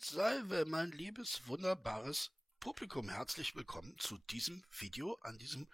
Und Salve, mein liebes, wunderbares Publikum. Herzlich willkommen zu diesem Video an diesem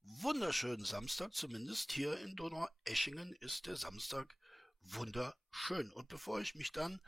wunderschönen Samstag. Zumindest hier in Donaueschingen ist der Samstag wunderschön. Und bevor ich mich dann,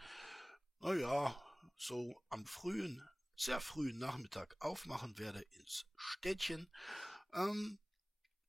naja, so am frühen, sehr frühen Nachmittag aufmachen werde ins Städtchen, ähm,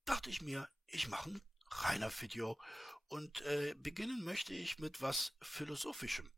dachte ich mir, ich mache ein reiner Video und äh, beginnen möchte ich mit was Philosophischem.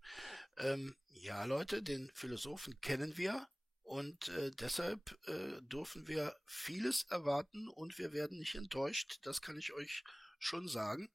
Ähm, ja, Leute, den Philosophen kennen wir und äh, deshalb äh, dürfen wir vieles erwarten und wir werden nicht enttäuscht. Das kann ich euch schon sagen.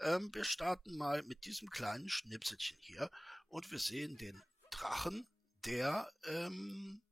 Ähm, wir starten mal mit diesem kleinen Schnipselchen hier und wir sehen den Drachen, der ähm,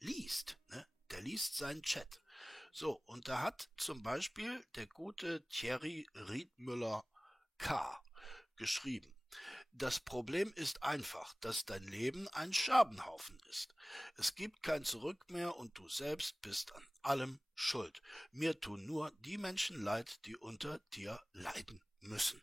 liest. Ne? Der liest seinen Chat. So, und da hat zum Beispiel der gute Thierry Riedmüller K. geschrieben. Das Problem ist einfach, dass dein Leben ein Scherbenhaufen ist. Es gibt kein Zurück mehr und du selbst bist an allem schuld. Mir tun nur die Menschen leid, die unter dir leiden müssen.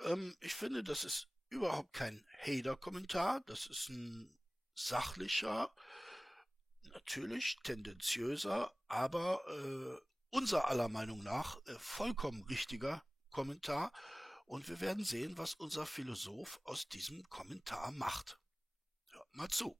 Ähm, ich finde, das ist überhaupt kein Hater-Kommentar. Das ist ein sachlicher, natürlich tendenziöser, aber äh, unser aller Meinung nach äh, vollkommen richtiger Kommentar. Und wir werden sehen, was unser Philosoph aus diesem Kommentar macht. Hört mal zu.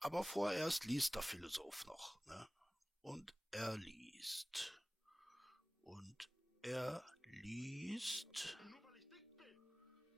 Aber vorerst liest der Philosoph noch. Ne? Und er liest. Und er liest.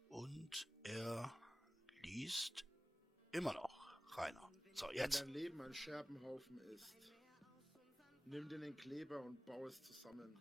Und er liest immer noch, Rainer. So, jetzt. Wenn dein Leben ein Scherbenhaufen ist, nimm dir den Kleber und bau es zusammen.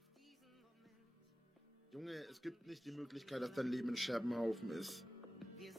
Junge, es gibt nicht die Möglichkeit, dass dein Leben ein Scherbenhaufen ist.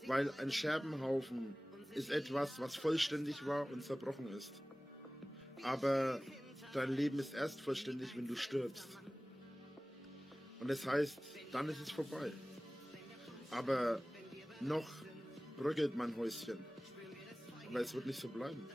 Weil ein Scherbenhaufen ist etwas, was vollständig war und zerbrochen ist. Aber dein Leben ist erst vollständig, wenn du stirbst. Und das heißt, dann ist es vorbei. Aber noch bröckelt mein Häuschen. Aber es wird nicht so bleiben.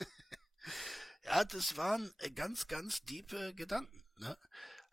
ja, das waren äh, ganz, ganz tiefe Gedanken. Ne?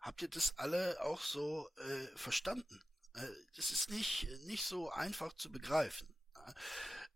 Habt ihr das alle auch so äh, verstanden? Äh, das ist nicht, nicht so einfach zu begreifen.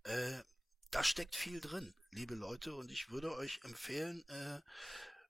Äh, da steckt viel drin, liebe Leute, und ich würde euch empfehlen, äh,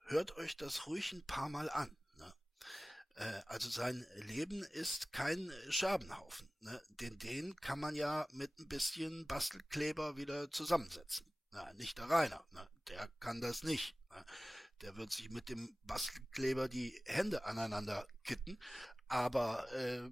hört euch das ruhig ein paar Mal an. Ne? Äh, also sein Leben ist kein Scherbenhaufen. Ne? Den, den kann man ja mit ein bisschen Bastelkleber wieder zusammensetzen. Na, nicht der Rainer, ne? der kann das nicht. Ne? Der wird sich mit dem Bastelkleber die Hände aneinander kitten. Aber äh,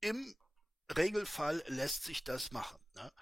im Regelfall lässt sich das machen. Ne?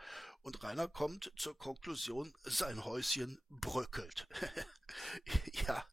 Und Rainer kommt zur Konklusion, sein Häuschen bröckelt. ja,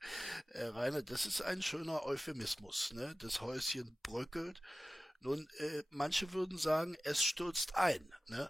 äh, Rainer, das ist ein schöner Euphemismus. Ne? Das Häuschen bröckelt. Nun, äh, manche würden sagen, es stürzt ein. Ne?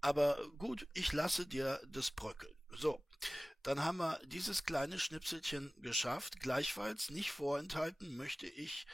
Aber gut, ich lasse dir das bröckeln. So, dann haben wir dieses kleine Schnipselchen geschafft. Gleichfalls nicht vorenthalten möchte ich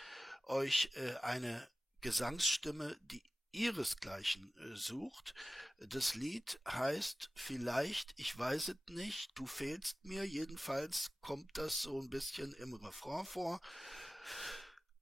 euch äh, eine Gesangsstimme, die ihresgleichen äh, sucht. Das Lied heißt vielleicht, ich weiß es nicht, du fehlst mir. Jedenfalls kommt das so ein bisschen im Refrain vor.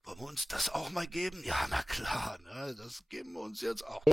Wollen wir uns das auch mal geben? Ja, na klar, ne? das geben wir uns jetzt auch.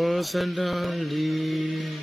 Die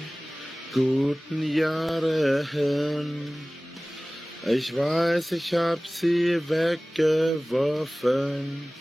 guten Jahre hin? Ich weiß, ich hab sie weggeworfen,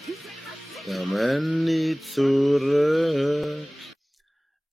kamen nie zurück.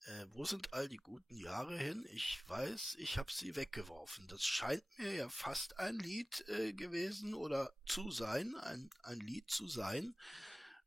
Äh, wo sind all die guten Jahre hin? Ich weiß, ich hab sie weggeworfen. Das scheint mir ja fast ein Lied äh, gewesen oder zu sein, ein, ein Lied zu sein,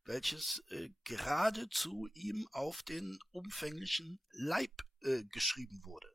welches äh, geradezu ihm auf den umfänglichen Leib äh, geschrieben wurde.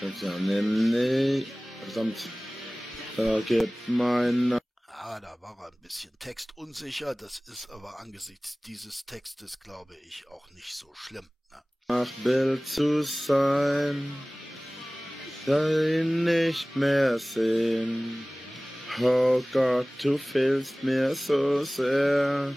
Ne? Verdammt. Da gibt mein. Ah, da war er ein bisschen textunsicher. Das ist aber angesichts dieses Textes, glaube ich, auch nicht so schlimm. Ne? Nach Bild zu sein, ihn nicht mehr sehen. Oh Gott, du fehlst mir so sehr.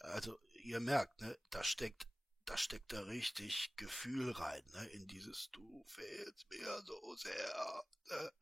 Also, ihr merkt, ne, da steckt da steckt da richtig Gefühl rein, ne, in dieses Du fehlst mir so sehr. Ne?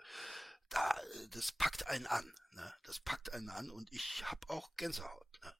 Da, das packt einen an, ne? Das packt einen an und ich hab auch Gänsehaut, ne?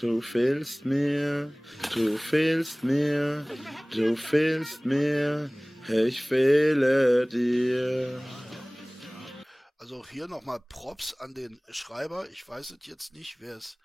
Du fehlst mir, du fehlst mir, du fehlst mir, ich fehle dir. Also hier nochmal Props an den Schreiber. Ich weiß es jetzt nicht, wer es.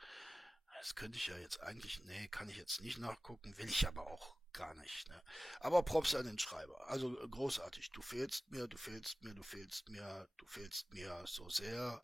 Das könnte ich ja jetzt eigentlich. Nee, kann ich jetzt nicht nachgucken. Will ich aber auch gar nicht. Ne? Aber Props an den Schreiber. Also äh, großartig. Du fehlst mir, du fehlst mir, du fehlst mir, du fehlst mir so sehr.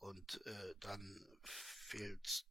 Und äh, dann fehlst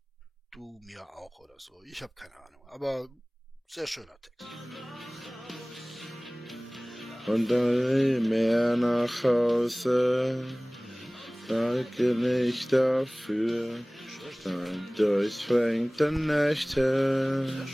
du mir auch oder so. Ich habe keine Ahnung. Aber sehr schöner Text. Und dann mehr nach Hause, danke nicht dafür, dann durchfränkte Nächte.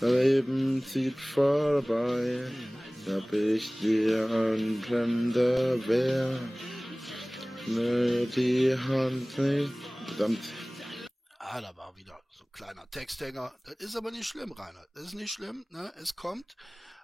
Leben zieht vorbei, hab ich dir ein fremder wer, ne die Hand nicht, verdammt. Ah, da war wieder so ein kleiner Texthänger. Das ist aber nicht schlimm, Rainer. Das ist nicht schlimm. Ne? Es kommt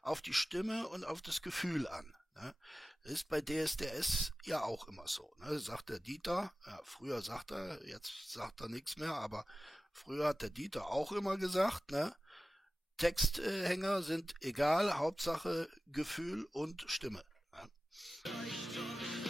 auf die Stimme und auf das Gefühl an. Ne? Das ist bei DSDS ja auch immer so. Ne? Sagt der Dieter, ja, früher sagt er, jetzt sagt er nichts mehr, aber früher hat der Dieter auch immer gesagt, ne? Texthänger sind egal, Hauptsache Gefühl und Stimme.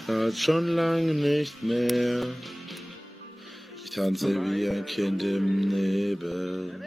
Ne? Schon lange nicht mehr. Ich tanze wie ein Kind im Nebel,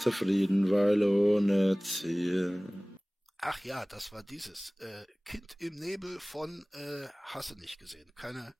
zufrieden, weil ohne Ziel. Ach ja, das war dieses äh, Kind im Nebel von äh, Hasse nicht gesehen. Keine,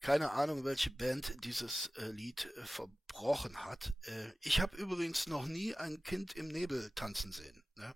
keine Ahnung, welche Band dieses äh, Lied äh, verbrochen hat. Äh, ich habe übrigens noch nie ein Kind im Nebel tanzen sehen. Ne?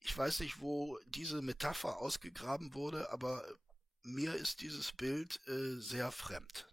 Ich weiß nicht, wo diese Metapher ausgegraben wurde, aber mir ist dieses Bild äh, sehr fremd.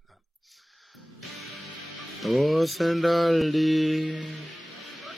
Sind all die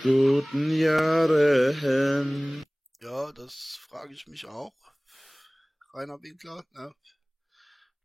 guten Jahre hin? Ja, das frage ich mich auch. Rainer Winkler, ne?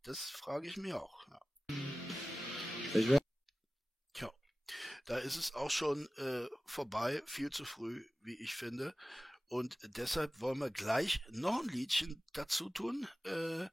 das frage ich mir auch. Ja. Ich weiß. Tja, da ist es auch schon äh, vorbei, viel zu früh, wie ich finde. Und deshalb wollen wir gleich noch ein Liedchen dazu tun. Äh,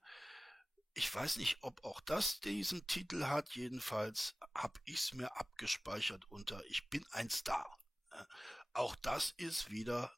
ich weiß nicht, ob auch das diesen Titel hat. Jedenfalls habe ich es mir abgespeichert unter Ich bin ein Star. Auch das ist wieder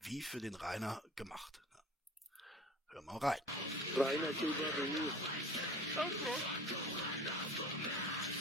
wie für den Rainer gemacht. Hör mal rein. Rainer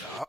Ja.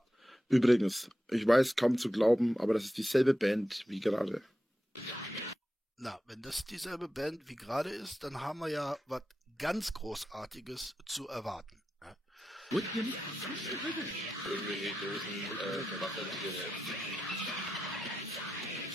Übrigens, ich weiß kaum zu glauben, aber das ist dieselbe Band wie gerade. Na, wenn das dieselbe Band wie gerade ist, dann haben wir ja was ganz Großartiges zu erwarten.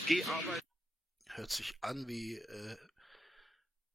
Ne? Hört sich an wie, äh,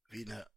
wie eine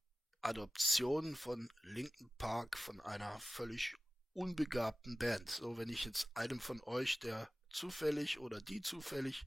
Adoption von Linken Park von einer völlig unbegabten Band. So, wenn ich jetzt einem von euch, der zufällig oder die zufällig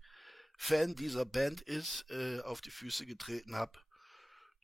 Fan dieser Band ist, äh, auf die Füße getreten habe,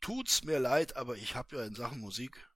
tut's mir leid, aber ich habe ja in Sachen Musik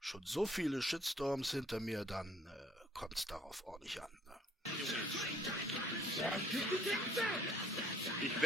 schon so viele Shitstorms hinter mir, dann äh, kommt's darauf auch nicht an. Ne?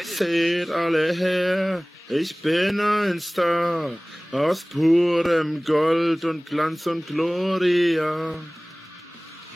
Seht alle her, ich bin ein Star aus purem Gold und Glanz und Gloria.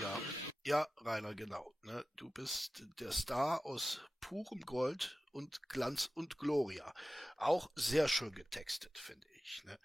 Ja, ja, Rainer, genau. Ne? Du bist der Star aus purem Gold und Glanz und Gloria. Auch sehr schön getextet, finde ich. Ne?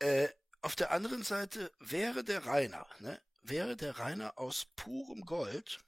Äh, auf der anderen Seite wäre der Rainer, ne? wäre der Rainer aus purem Gold,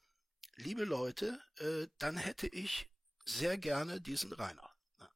liebe Leute, äh, dann hätte ich sehr gerne diesen Rainer. Ne?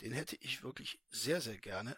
Den hätte ich wirklich sehr, sehr gerne,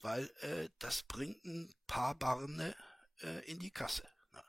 weil äh, das bringt ein paar Barne äh, in die Kasse. Ne?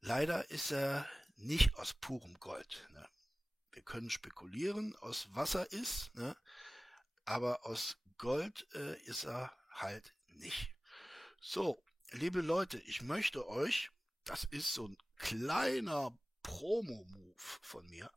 Leider ist er nicht aus purem Gold. Ne? wir können spekulieren, aus was er ist, ne? aber aus Gold äh, ist er halt nicht. So, liebe Leute, ich möchte euch, das ist so ein kleiner Promo-Move von mir,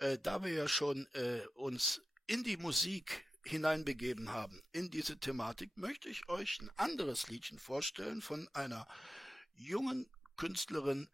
äh, da wir ja schon äh, uns in die Musik hineinbegeben haben, in diese Thematik, möchte ich euch ein anderes Liedchen vorstellen von einer jungen Künstlerin,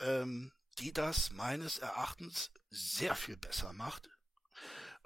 ähm, die das meines Erachtens sehr viel besser macht.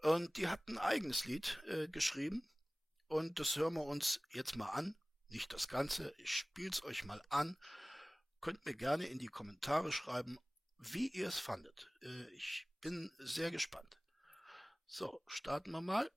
Und die hat ein eigenes Lied äh, geschrieben. Und das hören wir uns jetzt mal an. Nicht das Ganze, ich spiele es euch mal an. könnt mir gerne in die Kommentare schreiben, wie ihr es fandet. Äh, ich bin sehr gespannt. So, starten wir mal.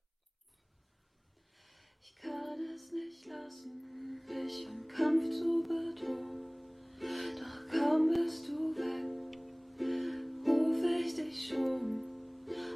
Ich kann es nicht lassen, dich im Kampf zu bedrohen. Doch kaum bist du weg, rufe ich dich schon.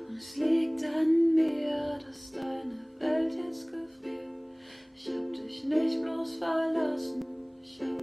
Und es liegt an mir, dass deine Welt jetzt gefriert. Ich hab dich nicht bloß verlassen, ich hab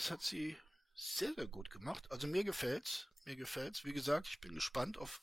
das hat sie sehr, sehr gut gemacht. Also mir gefällt's. Mir gefällt's. Wie gesagt, ich bin gespannt auf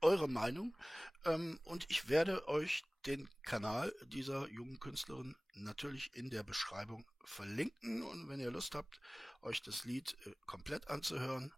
eure Meinung. Ähm, und ich werde euch den Kanal dieser jungen Künstlerin natürlich in der Beschreibung verlinken. Und wenn ihr Lust habt, euch das Lied äh, komplett anzuhören.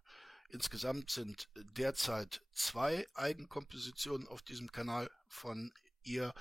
Insgesamt sind derzeit zwei Eigenkompositionen auf diesem Kanal von ihr.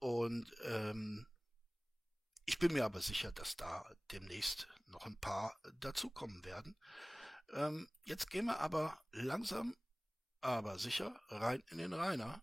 Und ähm, ich bin mir aber sicher, dass da demnächst noch ein paar dazukommen werden. Ähm, jetzt gehen wir aber langsam, aber sicher rein in den Rainer.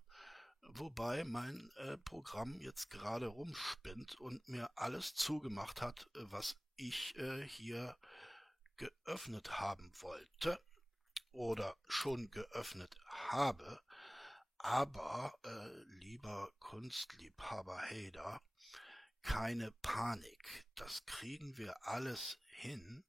Wobei mein äh, Programm jetzt gerade rumspinnt und mir alles zugemacht hat, was ich äh, hier geöffnet haben wollte oder schon geöffnet habe. Aber, äh, lieber Kunstliebhaber Hader, keine Panik. Das kriegen wir alles hin.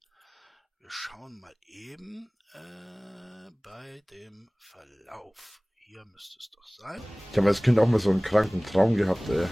Wir schauen mal eben äh, bei dem Verlauf. Hier müsste es doch sein. Ich habe als Kind auch mal so einen kranken Traum gehabt, ey.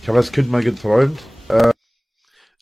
Ich habe als Kind mal geträumt.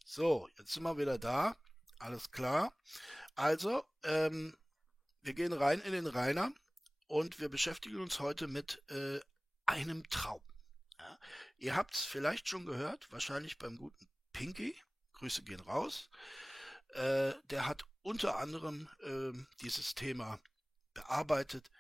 So, jetzt sind wir wieder da. Alles klar. Also, ähm, wir gehen rein in den Rainer und wir beschäftigen uns heute mit äh, einem Traum. Ihr habt es vielleicht schon gehört, wahrscheinlich beim guten Pinky. Grüße gehen raus. Äh, der hat unter anderem ähm, dieses Thema bearbeitet.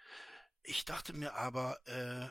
Ich dachte mir aber, äh,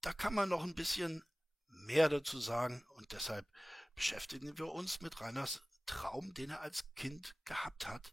da kann man noch ein bisschen mehr dazu sagen und deshalb beschäftigen wir uns mit Reiners Traum, den er als Kind gehabt hat.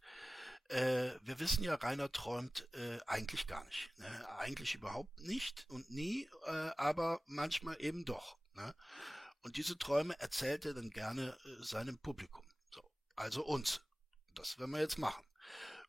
Äh, wir wissen ja, Rainer träumt äh, eigentlich gar nicht. Ne? Eigentlich überhaupt nicht und nie, äh, aber manchmal eben doch. Ne? Und diese Träume erzählt er dann gerne äh, seinem Publikum. So, also uns. Das werden wir jetzt machen.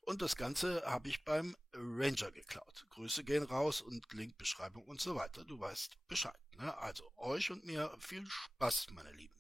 Und das Ganze habe ich beim Ranger geklaut. Grüße gehen raus und Linkbeschreibung und so weiter. Du weißt Bescheid. Ne? Also euch und mir viel Spaß, meine Lieben.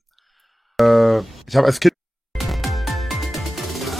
Äh, ich habe als Kind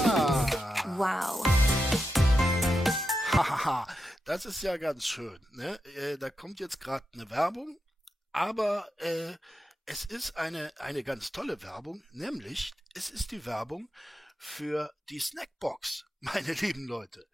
Ah, Wow. hahaha, das ist ja ganz schön. Ne? Äh, da kommt jetzt gerade eine Werbung, aber äh, es ist eine, eine ganz tolle Werbung, nämlich es ist die Werbung für die Snackbox, meine lieben Leute.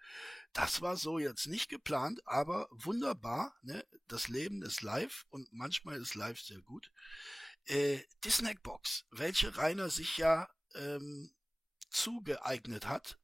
Das war so jetzt nicht geplant, aber wunderbar. Ne? Das Leben ist live und manchmal ist live sehr gut. Äh, die Snackbox, welche Rainer sich ja ähm, zugeeignet hat.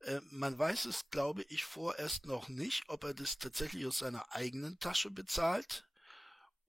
Äh, man weiß es, glaube ich, vorerst noch nicht, ob er das tatsächlich aus seiner eigenen Tasche bezahlt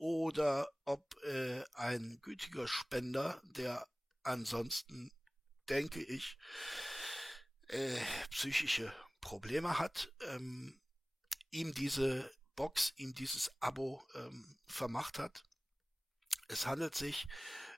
oder ob äh, ein gütiger Spender, der ansonsten, denke ich, äh, psychische Probleme hat, ähm, ihm diese Box, ihm dieses Abo ähm, vermacht hat. Es handelt sich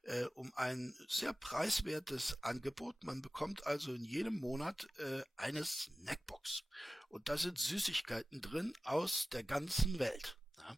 äh, um ein sehr preiswertes Angebot. Man bekommt also in jedem Monat äh, eine Snackbox. Und da sind Süßigkeiten drin aus der ganzen Welt. Ja.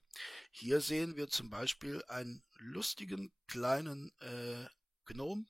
Hier sehen wir zum Beispiel einen lustigen kleinen äh, Gnom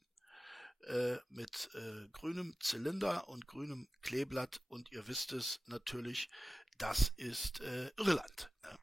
äh, mit äh, grünem Zylinder und grünem Kleeblatt. Und ihr wisst es natürlich, das ist äh, Irland. Ja.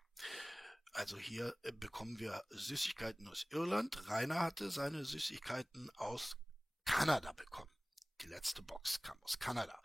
Also hier äh, bekommen wir Süßigkeiten aus Irland. Rainer hatte seine Süßigkeiten aus Kanada bekommen. Die letzte Box kam aus Kanada.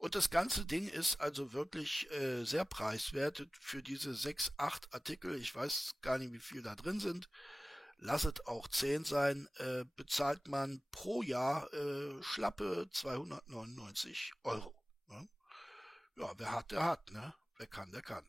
Und das ganze Ding ist also wirklich äh, sehr preiswert für diese sechs, acht Artikel. Ich weiß gar nicht, wie viel da drin sind. lasset auch 10 sein, äh, bezahlt man pro Jahr äh, schlappe 299 Euro. Ne? Ja, wer hat, der hat, ne? Wer kann, der kann.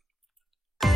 Ja,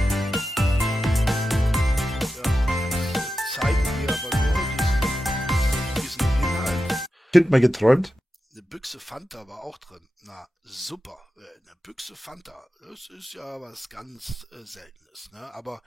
zeigen wir aber nur diesen, diesen Inhalt. Kind mal geträumt? Eine Büchse Fanta war auch drin. Na, super. Äh, eine Büchse Fanta. Das ist ja was ganz äh, Seltenes, ne? Aber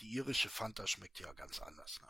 die irische Fanta schmeckt ja ganz anders, ne?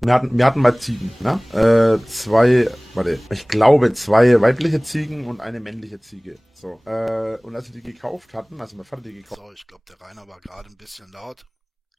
Wir hatten, wir hatten mal Ziegen, ne? Äh, zwei, warte, ich glaube zwei weibliche Ziegen und eine männliche Ziege. So. Äh, und als wir die gekauft hatten, also mein Vater die gekauft. So, ich glaube, der Rainer war gerade ein bisschen laut.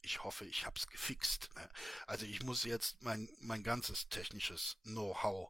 Ich hoffe, ich habe es gefixt. Ne? Also ich muss jetzt mein, mein ganzes technisches Know-how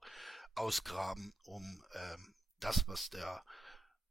ausgraben, um ähm, das, was der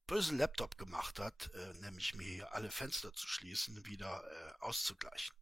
böse Laptop gemacht hat, äh, nämlich mir hier alle Fenster zu schließen, wieder äh, auszugleichen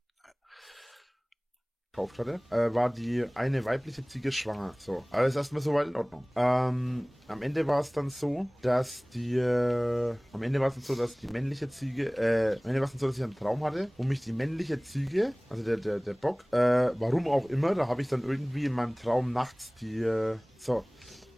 gekauft hatte, äh, war die eine weibliche Ziege schwanger. So, alles erstmal soweit in Ordnung. Ähm, am Ende war es dann so, dass die, äh, am Ende war es so, dass die männliche Ziege, äh, am Ende war es dann so, dass ich einen Traum hatte, wo mich die männliche Ziege, also der, der, der Bock, äh, warum auch immer, da habe ich dann irgendwie in meinem Traum nachts die, äh, so,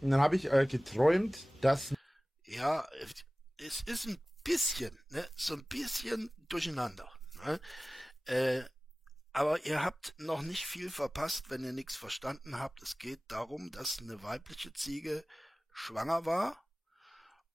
und dann habe ich äh, geträumt, dass... Ja, es ist ein bisschen, ne, so ein bisschen durcheinander. Ne? Äh, aber ihr habt noch nicht viel verpasst, wenn ihr nichts verstanden habt. Es geht darum, dass eine weibliche Ziege schwanger war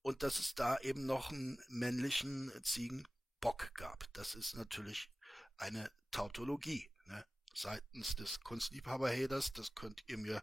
und dass es da eben noch einen männlichen Ziegenbock gab. Das ist natürlich eine Tautologie ne? seitens des Kunstliebhaberheders. Das könnt ihr mir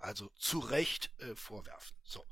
also zu Recht äh, vorwerfen. So,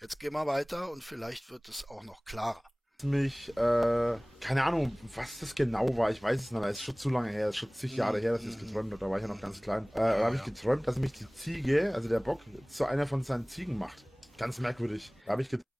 jetzt gehen wir weiter und vielleicht wird es auch noch klarer mich, äh, keine Ahnung, was das genau war, ich weiß es nicht, es ist schon zu lange her, es ist schon zig Jahre her, dass ich es geträumt habe, da war ich ja noch ganz klein. Äh, da habe ich geträumt, dass mich die Ziege, also der Bock, zu einer von seinen Ziegen macht. Ganz merkwürdig. Da habe ich geträumt.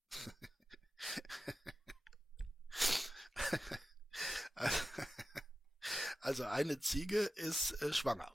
Also eine Ziege ist äh, schwanger.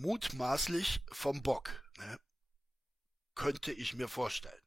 Mutmaßlich vom Bock. Ne? Könnte ich mir vorstellen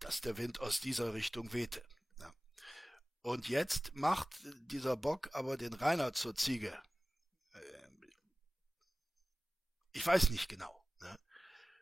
dass der Wind aus dieser Richtung wehte. Ja. Und jetzt macht dieser Bock aber den Rainer zur Ziege. Ich weiß nicht genau. Ne?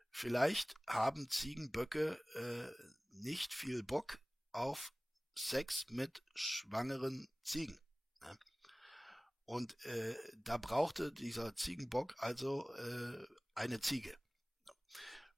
Vielleicht haben Ziegenböcke äh, nicht viel Bock auf Sex mit schwangeren Ziegen. Ne? Und äh, da brauchte dieser Ziegenbock also äh, eine Ziege.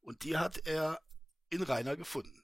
Und die hat er in Rainer gefunden.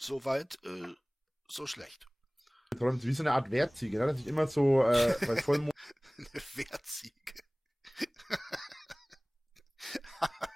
Soweit äh, so schlecht. Wie so eine Art Wehrziege, ne? dass ich immer so äh, bei Vollmond. eine Wehrziege.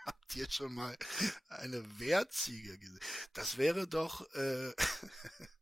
Habt ihr schon mal eine Wehrziege gesehen? Das wäre doch, äh,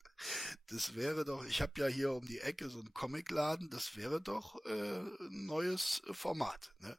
das wäre doch, ich habe ja hier um die Ecke so einen Comicladen, das wäre doch äh, ein neues Format. Ne?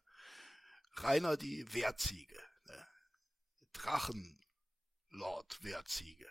Rainer die Wehrziege. Ne? Drachenlord Wehrziege.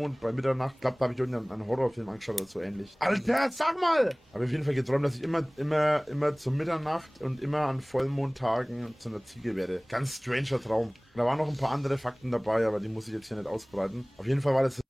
Und bei Mitternacht, klappt, habe ich irgendeinen einen Horrorfilm angeschaut oder so ähnlich. Alter, sag mal! Habe auf jeden Fall geträumt, dass ich immer, immer, immer zur Mitternacht und immer an Vollmondtagen zu einer Ziege werde. Ganz stranger Traum. Da waren noch ein paar andere Fakten dabei, aber die muss ich jetzt hier nicht ausbreiten. Auf jeden Fall war das.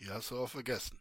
Die hast du auch vergessen.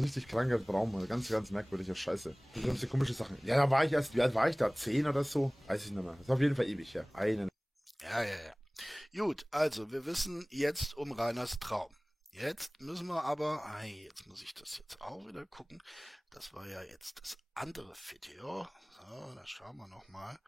Richtig kranker Traum, ganz, ganz merkwürdiger Scheiße. Sind so komische Sachen. Ja, da war ich erst, wie alt war ich da? Zehn oder so? Weiß ich nicht mehr. Das ist auf jeden Fall ewig, ja. Einen. Ja, ja, ja. Gut, also wir wissen jetzt um Reiners Traum. Jetzt müssen wir aber, ei, jetzt muss ich das jetzt auch wieder gucken. Das war ja jetzt das andere Video. So, da schauen wir nochmal.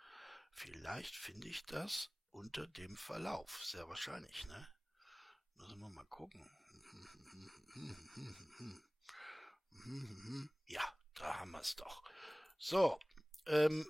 Vielleicht finde ich das unter dem Verlauf. Sehr wahrscheinlich, ne? Müssen wir mal gucken. Ja, da haben wir es doch. So, ähm,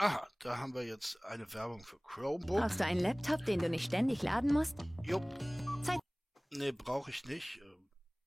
Aha, da haben wir jetzt eine Werbung für Chromebook. Brauchst du einen Laptop, den du nicht ständig laden musst? Jupp. Zeit. Nee, brauche ich nicht.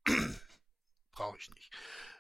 brauche ich nicht.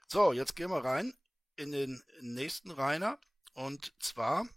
So, jetzt gehen wir rein in den nächsten Rainer. Und zwar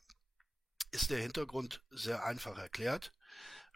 ist der Hintergrund sehr einfach erklärt.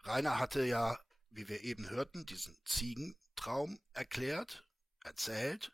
Rainer hatte ja, wie wir eben hörten, diesen Ziegentraum erklärt, erzählt.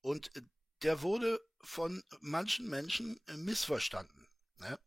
Und der wurde von manchen Menschen missverstanden. Ne?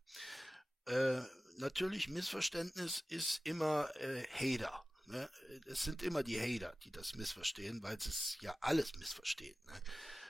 Äh, natürlich, Missverständnis ist immer äh, Hater. Ne? Es sind immer die Hater, die das missverstehen, weil sie es ja alles missverstehen. Ne?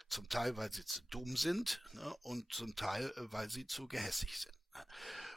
Zum Teil, weil sie zu dumm sind ne? und zum Teil, äh, weil sie zu gehässig sind.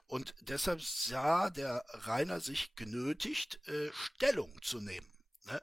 Und deshalb sah der Rainer sich genötigt, äh, Stellung zu nehmen ne?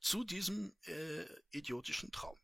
zu diesem äh, idiotischen Traum.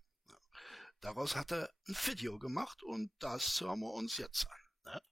Daraus hat er ein Video gemacht und das hören wir uns jetzt an. Ne?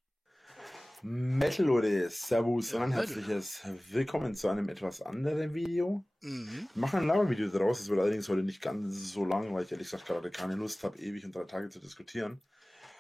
Metal Leute, Servus und ein herzliches Willkommen zu einem etwas anderen Video. Mhm. Wir machen ein Labervideo daraus, es wird allerdings heute nicht ganz so lang, weil ich ehrlich gesagt gerade keine Lust habe, ewig und drei Tage zu diskutieren.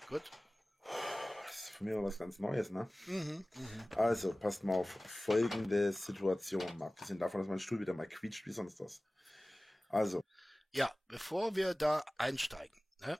Gut. Das für mich mal was ganz Neues, ne? Mhm. Mhm. Also, passt mal auf folgende Situation, mal abgesehen davon, dass mein Stuhl wieder mal quietscht wie sonst was. Also, Ja, bevor wir da einsteigen, ne,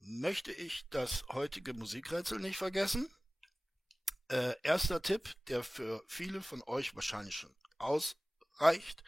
möchte ich das heutige Musikrätsel nicht vergessen. Äh, erster Tipp, der für viele von euch wahrscheinlich schon ausreicht.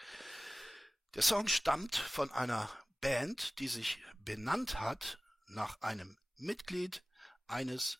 Der Song stammt von einer Band, die sich benannt hat nach einem Mitglied eines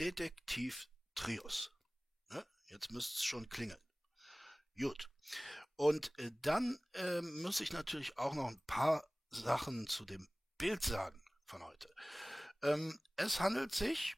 Detektivtrios. Ne? Jetzt müsste es schon klingeln. Gut. Und äh, dann äh, muss ich natürlich auch noch ein paar Sachen zu dem Bild sagen von heute. Ähm, es handelt sich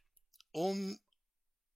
um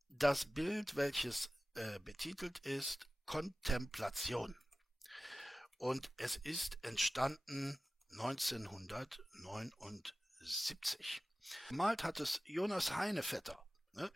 das Bild, welches äh, betitelt ist Kontemplation. Und es ist entstanden 1979. Gemalt hat es Jonas Heinevetter, ne?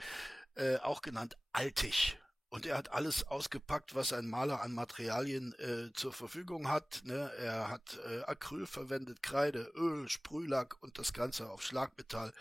äh, auch genannt Altig. Und er hat alles ausgepackt, was ein Maler an Materialien äh, zur Verfügung hat. Ne? Er hat äh, Acryl verwendet, Kreide, Öl, Sprühlack und das Ganze auf Schlagmetall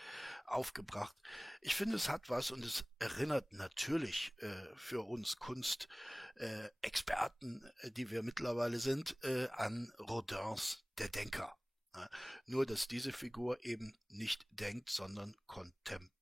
aufgebracht. Ich finde, es hat was und es erinnert natürlich äh, für uns Kunstexperten, äh, die wir mittlerweile sind, äh, an Rodins Der Denker. Ne? Nur, dass diese Figur eben nicht denkt, sondern kontempliert.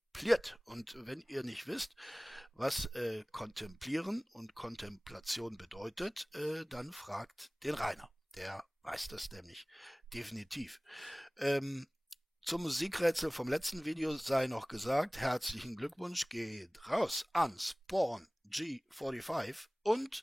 Und wenn ihr nicht wisst, was äh, Kontemplieren und Kontemplation bedeutet, äh, dann fragt den Rainer. Der weiß das nämlich definitiv. Ähm, zum Musikrätsel vom letzten Video sei noch gesagt, herzlichen Glückwunsch geht raus an Spawn G45 und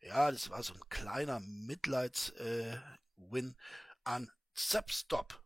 ja, das war so ein kleiner Mitleids-Win an Zapstop.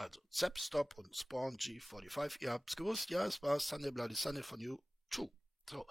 Also Zapstop und Spawn G45, ihr habt's gewusst, ja, es war Sunday Bloody Sunday von You True. So.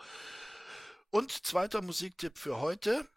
Und zweiter Musiktipp für heute.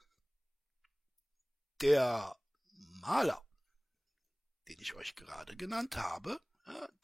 Der Maler, den ich euch gerade genannt habe,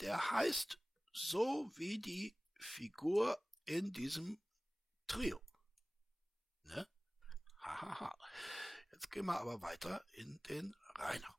der heißt so wie die Figur in diesem Trio. Ne? Hahaha. Jetzt gehen wir aber weiter in den Rainer.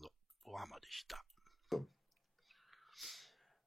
So, wo haben wir dich da?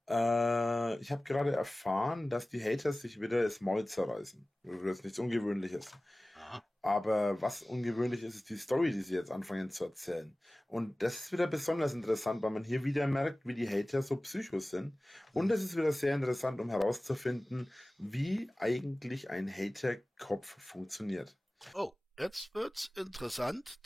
Äh, ich habe gerade erfahren, dass die Haters sich wieder das Maul zerreißen. Das ist nichts Ungewöhnliches. Aha. Aber was ungewöhnlich ist, ist die Story, die sie jetzt anfangen zu erzählen. Und das ist wieder besonders interessant, weil man hier wieder merkt, wie die Hater so psychos sind. Und es ist wieder sehr interessant, um herauszufinden, wie eigentlich ein Hater-Kopf funktioniert. Oh, jetzt wird's interessant,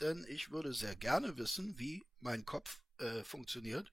denn ich würde sehr gerne wissen, wie mein Kopf äh, funktioniert.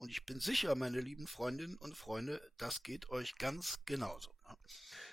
Und ich bin sicher, meine lieben Freundinnen und Freunde, das geht euch ganz genauso. ne?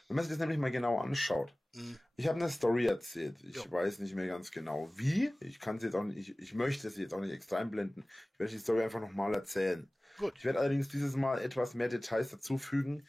Wenn man sich das nämlich mal genau anschaut. Hm, Ich habe eine Story erzählt. Ich Ja. weiß nicht mehr ganz genau wie. Ich kann sie jetzt auch nicht, ich, ich möchte sie jetzt auch nicht extra einblenden. Ich werde die Story einfach nochmal erzählen. Gut. Ich werde allerdings dieses Mal etwas mehr Details dazufügen.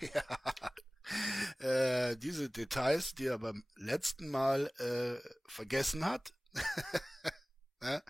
äh, diese Details, die er beim letzten Mal äh, vergessen hat, ne,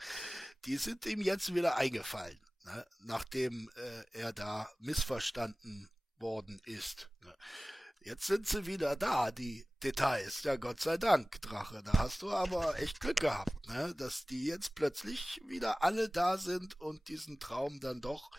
die sind ihm jetzt wieder eingefallen, ne, nachdem äh, er da missverstanden worden ist. Ne. Jetzt sind sie wieder da, die Details. Ja, Gott sei Dank, Drache. Da hast du aber echt Glück gehabt, ne? dass die jetzt plötzlich wieder alle da sind und diesen Traum dann doch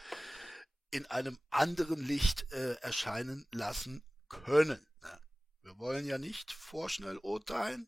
in einem anderen Licht äh, erscheinen lassen können. Ne? Wir wollen ja nicht vorschnell urteilen.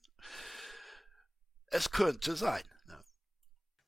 Es könnte sein.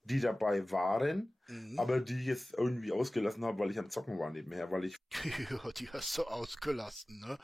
Die dabei waren, Mhm. aber die ich jetzt irgendwie ausgelassen habe, weil ich am Zocken war nebenher, weil ich Ja, die hast du ausgelassen, ne?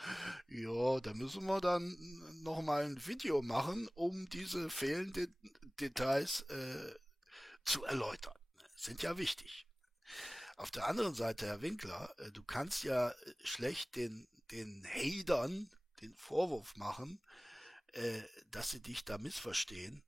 Ja, da müssen wir dann noch mal ein Video machen, um diese fehlenden Details äh, zu erläutern. Sind ja wichtig. Auf der anderen Seite, Herr Winkler, äh, du kannst ja schlecht den, den Hatern den Vorwurf machen, äh, dass sie dich da missverstehen,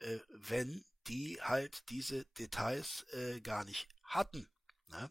äh, wenn die halt diese Details äh, gar nicht hatten. Ne?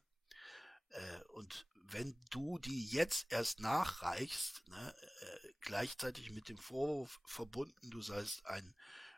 Äh, und wenn du die jetzt erst nachreichst, ne, äh, gleichzeitig mit dem Vorwurf verbunden, du seist ein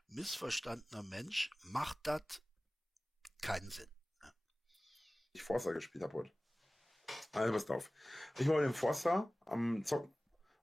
missverstandener Mensch, macht das keinen Sinn. Ne? Ich Forza gespielt habe heute. Also passt auf. Ich war mit dem Forza am Zocken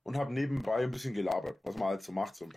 und habe nebenbei ein bisschen gelabert, was man halt so macht. So ein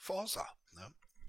Forza.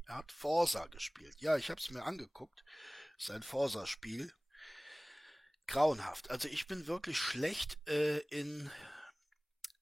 Er hat Forza gespielt. Ja, ich habe es mir angeguckt. Sein Forza-Spiel. Grauenhaft. Also ich bin wirklich schlecht äh, in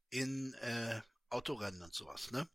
in äh, Autorennen und sowas. Ne?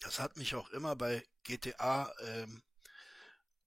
Das hat mich auch immer bei GTA ähm,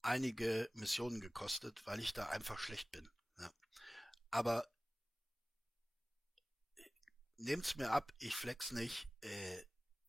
einige Missionen gekostet, weil ich da einfach schlecht bin. Ne? Aber nehmt's mir ab, ich flex nicht. Äh,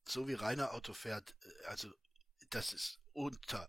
so wie Rainer Auto fährt, äh, also das ist unter,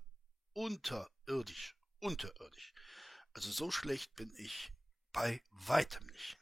unterirdisch, unterirdisch. Also so schlecht bin ich bei weitem nicht.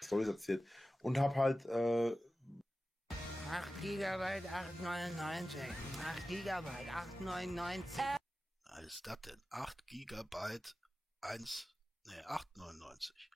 Storys erzählt. Und habe halt äh, 8 GB 899. 8 GB 899. Was ist das denn? 8 Gigabyte 1, ne, 899.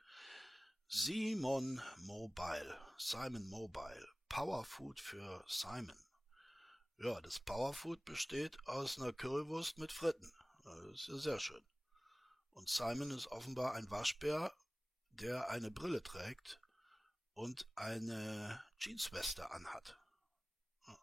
Simon Mobile, Simon Mobile, Powerfood für Simon. Ja, das Powerfood besteht aus einer Currywurst mit Fritten. Das ist ja sehr schön. Und Simon ist offenbar ein Waschbär, der eine Brille trägt und eine Jeansweste anhat. Hm.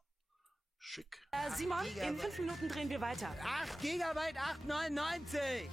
Schick. Äh, Simon, in fünf Minuten drehen wir weiter. 8 GB 899.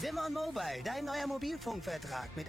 Simon Mobile, dein neuer Mobilfunkvertrag mit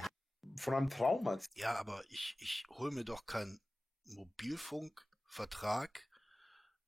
von einem Traum erzählt. Ja, aber ich, ich hole mir doch keinen Mobilfunkvertrag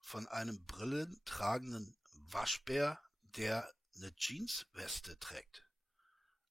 von einem brillentragenden Waschbär, der eine Jeansweste trägt.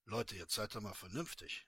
Leute, jetzt seid doch mal vernünftig.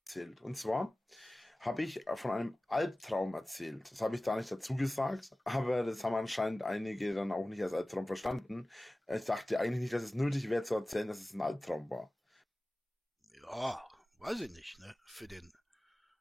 erzählt. Und zwar habe ich von einem Albtraum erzählt. Das habe ich da nicht dazu gesagt, aber das haben anscheinend einige dann auch nicht als Albtraum verstanden. Ich dachte eigentlich nicht, dass es nötig wäre zu erzählen, dass es ein Albtraum war. Ja, weiß ich nicht, ne? Für den,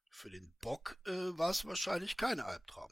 für den Bock äh, war es wahrscheinlich kein Albtraum.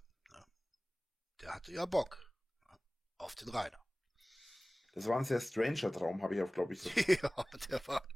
Der hatte ja Bock auf den Rainer. Das war ein sehr stranger Traum, habe ich auch, glaube ich, so. Ja, der war,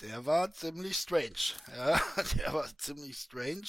der war ziemlich strange. Ja, der war ziemlich strange.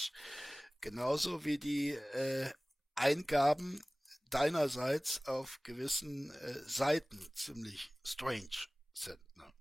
Genauso wie die äh, Eingaben deinerseits auf gewissen äh, Seiten ziemlich strange sind. Ne?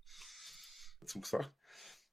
dazu gesagt.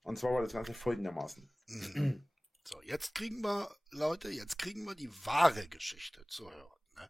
Und zwar war das Ganze folgendermaßen. Mhm. So, jetzt kriegen wir, Leute, jetzt kriegen wir die wahre Geschichte zu hören. Ne?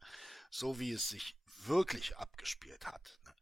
So wie es sich wirklich abgespielt hat. Ne?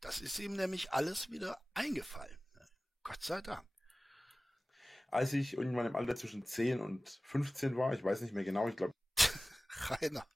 Das ist ihm nämlich alles wieder eingefallen. Ne? Gott sei Dank. Als ich irgendwann im Alter zwischen 10 und 15 war, ich weiß nicht mehr genau, ich glaube, Rainer.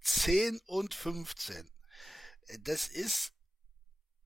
10 und 15. Das ist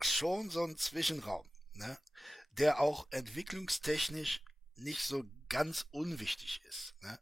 schon so ein Zwischenraum, ne? der auch entwicklungstechnisch nicht so ganz unwichtig ist. Ne?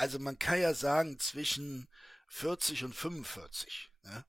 Also man kann ja sagen zwischen 40 und 45. Ne?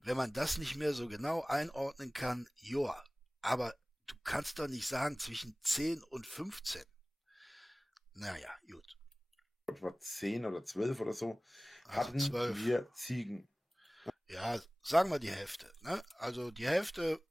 Wenn man das nicht mehr so genau einordnen kann, joa. Aber du kannst doch nicht sagen zwischen 10 und 15. Naja, gut. war 10 oder 12 oder so, Also hatten 12. wir Ziegen. Ja, sagen wir die Hälfte. Ne? Also die Hälfte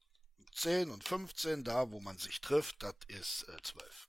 10 und 15, da wo man sich trifft, das ist äh, 12.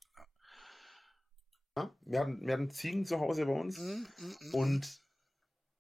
Ja. Ja? Wir, hatten, wir hatten Ziegen zu Hause bei uns Mm, mm, mm. und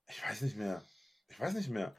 ich weiß nicht mehr. Ich weiß nicht mehr.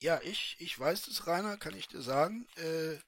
ja, ich, ich weiß es, Rainer, kann ich dir sagen. Äh,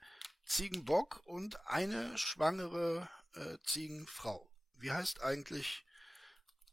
Ziegenbock und eine schwangere äh, Ziegenfrau. Wie heißt eigentlich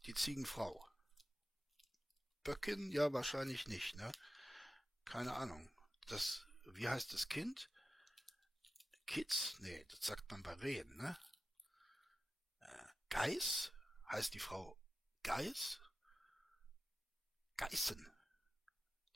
die Ziegenfrau? Böckin? Ja, wahrscheinlich nicht, ne? Keine Ahnung. Das, wie heißt das Kind? Kids? Nee, das sagt man bei Rehen, ne? Geiß? Heißt die Frau Geiß? Geißen.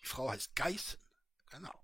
Die Frau heißt Geißen. Genau.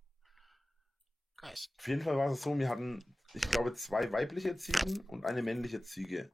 Geißen. Auf jeden Fall war es so, wir hatten, ich glaube, zwei weibliche Ziegen und eine männliche Ziege.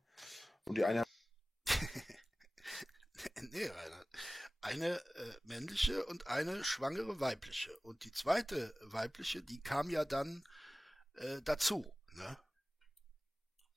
Und die eine nee, Rainer. Eine äh, männliche und eine schwangere weibliche. Und die zweite weibliche, die kam ja dann äh, dazu. Ne?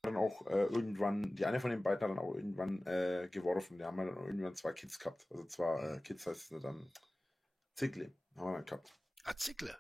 Dann auch äh, irgendwann, die eine von den beiden hat dann auch irgendwann äh, geworfen. Die haben dann auch irgendwann zwei Kids gehabt. Also zwar äh, Kids heißt es dann Zickle haben wir dann gehabt. Ah, Zickle.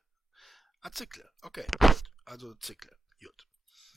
Ah, Zickle. Okay. Also Zickle. Gut.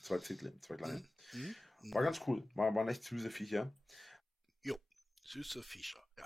Zwei Zickle, zwei kleine. Mhm. Mhm. War ganz cool. War, waren echt süße Viecher. Süße Viecher, ja.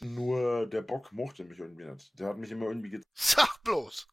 Nur der Bock mochte mich irgendwie nicht. Der hat mich immer irgendwie ge Sag bloß,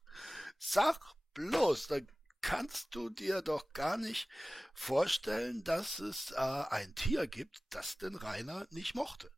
sag bloß, dann kannst du dir doch gar nicht vorstellen, dass es äh, ein Tier gibt, das den Rainer nicht mochte.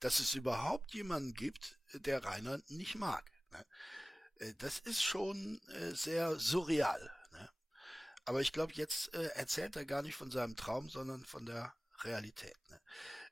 Dass es überhaupt jemanden gibt, der Rainer nicht mag. Ne? Äh, Das ist schon äh, sehr surreal. Ne? Aber ich glaube, jetzt äh, erzählt er gar nicht von seinem Traum, sondern von der Realität. Ne?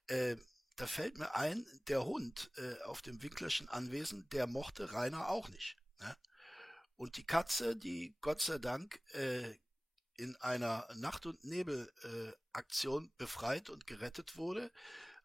Äh, da fällt mir ein, der Hund äh, auf dem Winklerschen Anwesen, der mochte Rainer auch nicht. Und die Katze, die Gott sei Dank äh, in einer Nacht- und Nebel-Aktion befreit und gerettet wurde,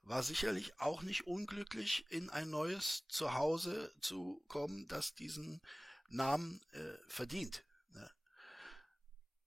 war sicherlich auch nicht unglücklich, in ein neues Zuhause zu kommen, das diesen Namen äh, verdient. Ne?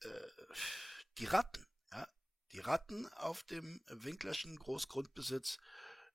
Äh, die Ratten, ja, die Ratten auf dem Winklerschen Großgrundbesitz,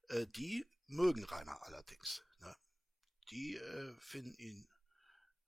äh, die mögen Rainer allerdings. Ne? Die äh, finden ihn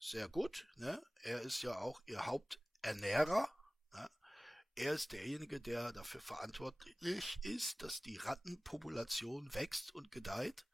sehr gut. Ne? Er ist ja auch ihr Haupternährer. Ne? Er ist derjenige, der dafür verantwortlich ist, dass die Rattenpopulation wächst und gedeiht.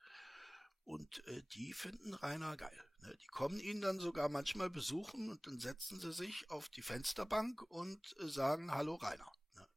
Und äh, die finden Rainer geil. Ne? Die kommen ihn dann sogar manchmal besuchen und dann setzen sie sich auf die Fensterbank und äh, sagen Hallo Rainer. Ne?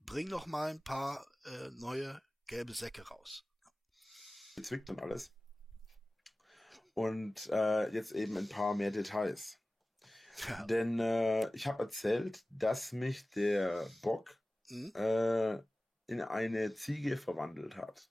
Bring doch mal ein paar äh, neue gelbe Säcke raus. gezwickt und alles. Und äh, jetzt eben ein paar mehr Details. Ja. Denn äh, ich habe erzählt, dass mich der Bock Hm? äh, in eine Ziege verwandelt hat.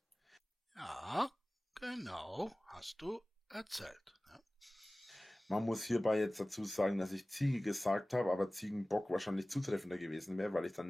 Ja, genau, hast du erzählt. Ja. Man muss hierbei jetzt dazu sagen, dass ich Ziege gesagt habe, aber Ziegenbock wahrscheinlich zutreffender gewesen wäre, weil ich dann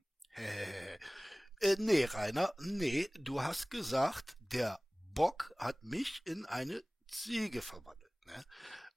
Äh, nee, Rainer, nee, du hast gesagt, der Bock hat mich in eine Ziege verwandelt. Ne?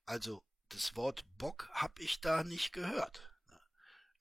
Also das Wort Bock hab ich da nicht gehört. Ne?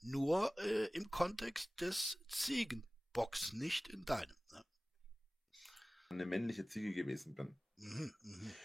Nur äh, im Kontext des Ziegenbocks, nicht in deinem. Ne? eine männliche Ziege gewesen bin. Mhm, mhm.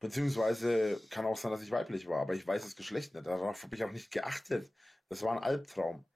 Beziehungsweise kann auch sein, dass ich weiblich war, aber ich weiß das Geschlecht nicht. Darauf habe ich auch nicht geachtet. Das war ein Albtraum.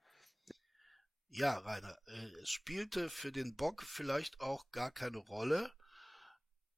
Ja, Rainer, äh, es spielte für den Bock vielleicht auch gar keine Rolle,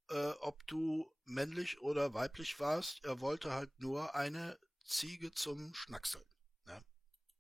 äh, ob du männlich oder weiblich warst. Er wollte halt nur eine Ziege zum Schnackseln.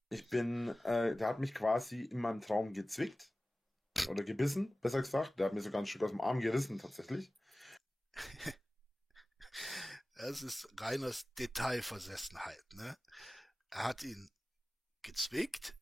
Ich bin, äh, der hat mich quasi in meinem Traum gezwickt. Oder gebissen, besser gesagt. Der hat mir sogar ein Stück aus dem Arm gerissen, tatsächlich. Es ist Rainers Detailversessenheit, ne? Er hat ihn gezwickt.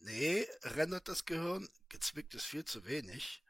Nee, rendert das Gehirn. Gezwickt ist viel zu wenig.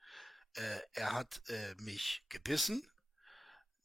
Äh, er hat äh, mich gebissen.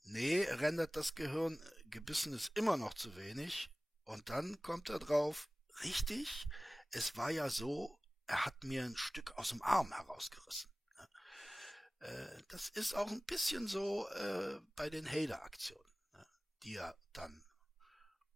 Nee, rendert das Gehirn. Gebissen ist immer noch zu wenig. Und dann kommt er drauf. Richtig, es war ja so, er hat mir ein Stück aus dem Arm herausgerissen. ne? Äh, das ist auch ein bisschen so äh, bei den Hader-Aktionen ne, die er dann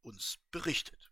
uns berichtet.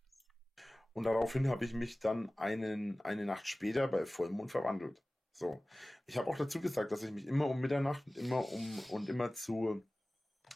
Und daraufhin habe ich mich dann einen, eine Nacht später bei Vollmond verwandelt. So. Ich habe auch dazu gesagt, dass ich mich immer um Mitternacht und immer um und immer zu.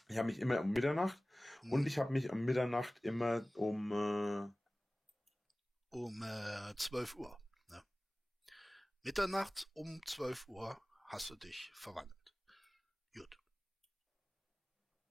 Ich habe mich immer um Mitternacht Hm. und ich habe mich um Mitternacht immer um. Äh, um äh, 12 Uhr. Ne? Mitternacht um 12 Uhr hast du dich verwandelt. Gut.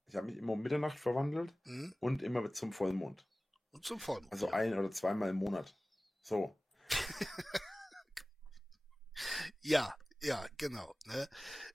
ich habe mich immer um Mitternacht verwandelt Mhm. und immer zum Vollmond. Und zum Vollmond. Also ja. ein oder zweimal im Monat. So. Ja, ja, genau. Ne?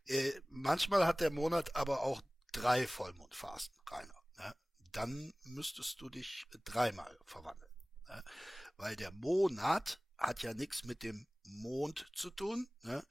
Äh, manchmal hat der Monat aber auch drei Vollmondphasen, Rainer. Ne? Dann müsstest du dich dreimal verwandeln. Ne? Weil der Monat hat ja nichts mit dem Mond zu tun. Ne?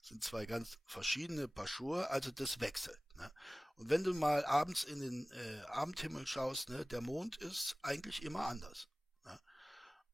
sind zwei ganz verschiedene Paar Schuhe, also das wechselt. Ne? Und wenn du mal abends in den äh, Abendhimmel schaust, ne, der Mond ist eigentlich immer anders.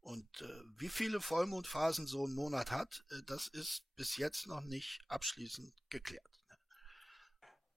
Und äh, wie viele Vollmondphasen so ein Monat hat, äh, das ist bis jetzt noch nicht abschließend geklärt.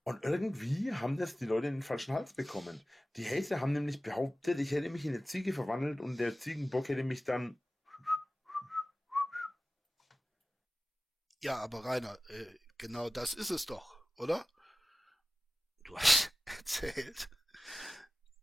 Und irgendwie haben das die Leute in den falschen Hals bekommen. Die Hater haben nämlich behauptet, ich hätte mich in eine Ziege verwandelt und der Ziegenbock hätte mich dann. Ja, aber Rainer, äh, genau das ist es doch, oder? Du hast erzählt,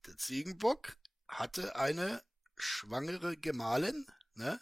der Ziegenbock hatte eine schwangere Gemahlin, ne?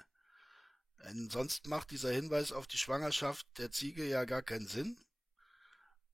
Sonst macht dieser Hinweis auf die Schwangerschaft der Ziege ja gar keinen Sinn.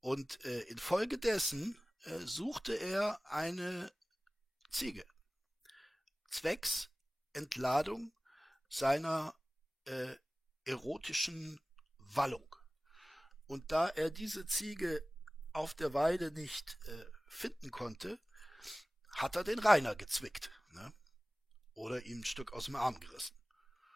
Und äh, infolgedessen äh, suchte er eine Ziege. Zwecks Entladung seiner äh, erotischen Wallung. Und da er diese Ziege auf der Weide nicht äh, finden konnte, hat er den Rainer gezwickt. Ne? Oder ihm ein Stück aus dem Arm gerissen.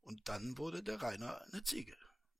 Und dann wurde der Rainer eine Ziege.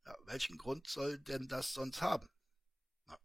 Ja, welchen Grund soll denn das sonst haben? Ja.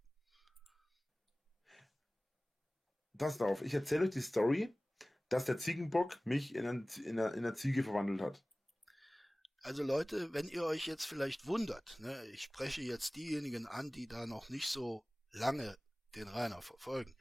Pass auf, ich erzähle euch die Story, dass der Ziegenbock mich in, ein, in, eine, in eine Ziege verwandelt hat. Also Leute, wenn ihr euch jetzt vielleicht wundert, ne, ich spreche jetzt diejenigen an, die da noch nicht so lange den Rainer verfolgen.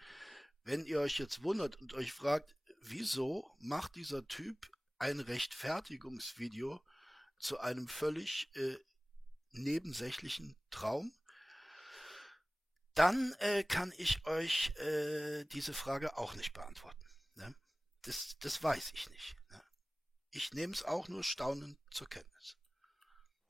Wenn ihr euch jetzt wundert und euch fragt, wieso macht dieser Typ ein Rechtfertigungsvideo zu einem völlig äh, nebensächlichen Traum, dann äh, kann ich euch äh, diese Frage auch nicht beantworten. Ne? Das, das weiß ich nicht. Ne? Ich nehme es auch nur staunend zur Kenntnis.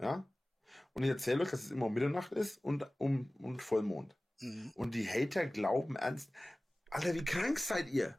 Ja? Und ich erzähle euch, dass es immer Mitternacht ist und um und Vollmond. Mhm. Und die Hater glauben ernst. Alter, wie krank seid ihr?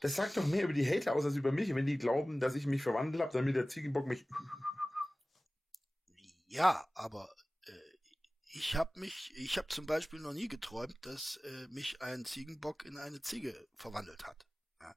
Das sagt doch mehr über die Hater aus als über mich, wenn die glauben, dass ich mich verwandelt habe, damit der Ziegenbock mich. Ja, aber äh, ich habe mich, ich habe zum Beispiel noch nie geträumt, dass äh, mich ein Ziegenbock in eine Ziege verwandelt hat. Ja.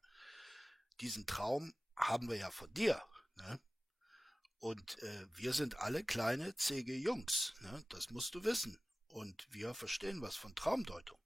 Diesen Traum haben wir ja von dir. Ne? Und äh, wir sind alle kleine, zäge Jungs. Ne? Das musst du wissen. Und wir verstehen was von Traumdeutung.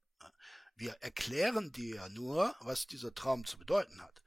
Wir erklären dir ja nur, was dieser Traum zu bedeuten hat.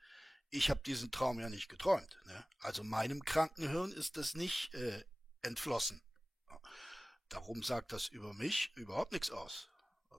Ich habe diesen Traum ja nicht geträumt. Ne? Also meinem kranken Hirn ist das nicht äh, entflossen. Darum sagt das über mich überhaupt nichts aus,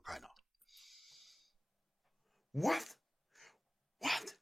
Rainer. What? What?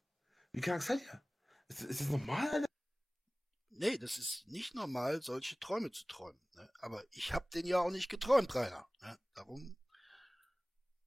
Wie krank seid ihr? Ist, ist das normal, Alter? Nee, das ist nicht normal, solche Träume zu träumen. Ne? Aber ich hab den ja auch nicht geträumt, Rainer. Ne? Darum.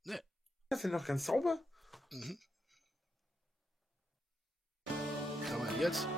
Ne. Das sind doch ganz sauber. Mhm. Kann man jetzt?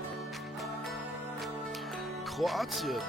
Kroatien.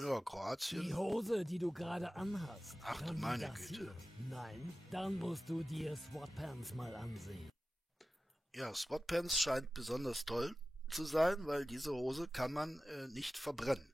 Ja, Kroatien. Die Hose, die du gerade anhast. Ach du meine Güte. Nein, dann musst du dir Swatpants mal ansehen. Ja, Swatpants scheint besonders toll zu sein, weil diese Hose kann man äh, nicht verbrennen.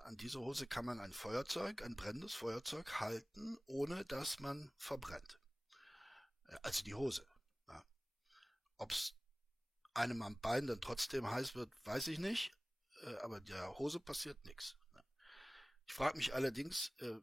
An diese Hose kann man ein Feuerzeug, ein brennendes Feuerzeug halten, ohne dass man verbrennt. Äh, also die Hose. Ja? Ob es einem am Bein dann trotzdem heiß wird, weiß ich nicht, äh, aber der Hose passiert nichts. Ne? Ich frage mich allerdings, äh,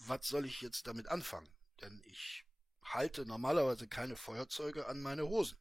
was soll ich jetzt damit anfangen? Denn ich halte normalerweise keine Feuerzeuge an meine Hosen.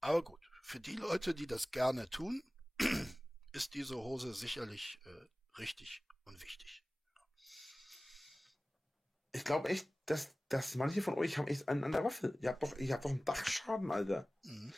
Aber gut, für die Leute, die das gerne tun, ist diese Hose sicherlich äh, richtig und wichtig. Ich glaube echt, dass, dass manche von euch haben echt einen an der Waffe. Ihr habt doch, ihr habt doch einen Dachschaden, Alter. Mhm.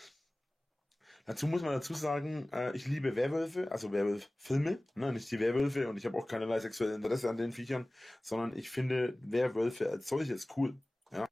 Dazu muss man dazu sagen, äh, ich liebe Werwölfe, also Werwolf-Filme, ne, nicht die Werwölfe und ich habe auch keinerlei sexuelle Interesse an den Viechern, sondern ich finde Werwölfe als solches cool. Ja,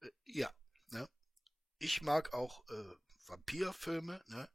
äh, ja ne? ich mag auch äh, Vampirfilme, ne?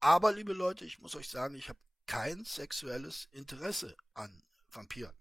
Aber liebe Leute, ich muss euch sagen, ich habe kein sexuelles Interesse an Vampiren.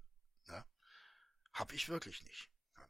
Ne? Habe ich wirklich nicht. Ne?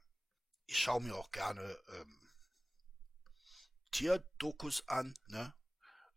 Ich schaue mir auch gerne ähm, Tierdokus an, ne?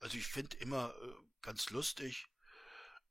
Also ich finde immer äh, ganz lustig,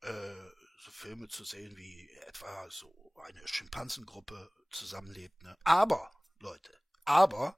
äh, so Filme zu sehen, wie etwa so eine Schimpansengruppe zusammenlebt. Ne? Aber, Leute, aber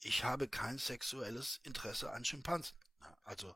ich habe kein sexuelles Interesse an Schimpansen. Ne? Also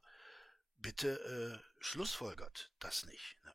bitte äh, schlussfolgert das nicht. Ne?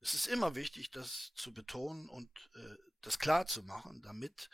Es ist immer wichtig, das zu betonen und äh, das klar zu machen, damit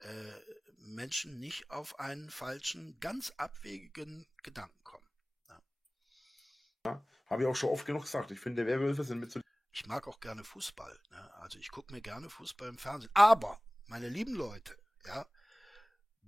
äh, Menschen nicht auf einen falschen, ganz abwegigen Gedanken kommen. Ja, Habe ich auch schon oft genug gesagt. Ich finde, Werwölfe sind mit so. Ich mag auch gerne Fußball. Ne? Also ich gucke mir gerne Fußball im Fernsehen. Aber, meine lieben Leute, ja,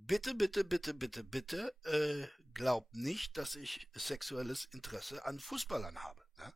bitte, bitte, bitte, bitte, bitte, äh, glaubt nicht, dass ich sexuelles Interesse an Fußballern habe. Ne?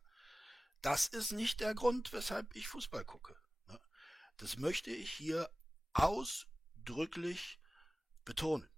Das ist nicht der Grund, weshalb ich Fußball gucke. Ne? Das möchte ich hier ausdrücklich betonen.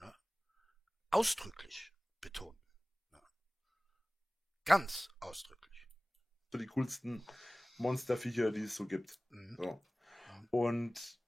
Ne? Ausdrücklich betonen. Ganz ausdrücklich. So die coolsten Monsterviecher, die es so gibt. Mhm. So. Und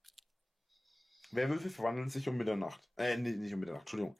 Werwölfe verwandeln sich um Mitternacht. Äh, nee, nicht um Mitternacht, Entschuldigung.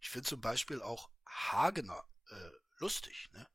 Ich finde zum Beispiel auch Hagener äh, lustig. Ne?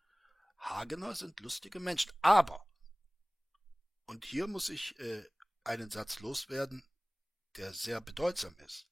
Hagener sind lustige Menschen. Aber, und hier muss ich äh, einen Satz loswerden, der sehr bedeutsam ist.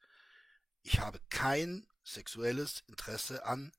Ich habe kein sexuelles Interesse an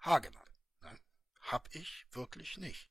Hagenern. Ne? Hab ich wirklich nicht.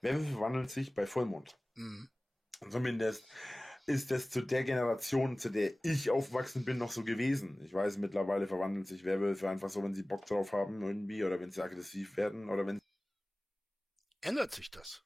Werwölfe verwandeln sich bei Vollmond. Mhm. Zumindest ist es zu der Generation, zu der ich aufgewachsen bin, noch so gewesen. Ich weiß, mittlerweile verwandeln sich Werwölfe einfach so, wenn sie Bock drauf haben irgendwie oder wenn sie aggressiv werden oder wenn Ändert sich das?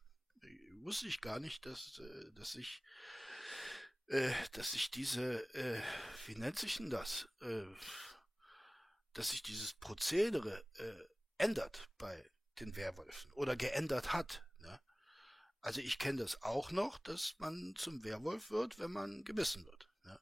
Wusste ich gar nicht, dass, äh, dass ich äh, dass sich diese, äh, wie nennt sich denn das? Dass sich dieses Prozedere ändert bei den Werwölfen oder geändert hat. Also ich kenne das auch noch, dass man zum Werwolf wird, wenn man gebissen wird. Ne?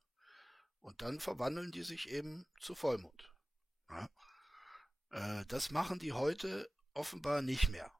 Und dann verwandeln die sich eben zu Vollmond. Ne? Äh, das machen die heute offenbar nicht mehr.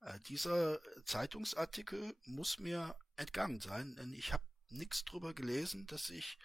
Äh, dieser Zeitungsartikel muss mir entgangen sein, denn ich habe nichts drüber gelesen, dass sich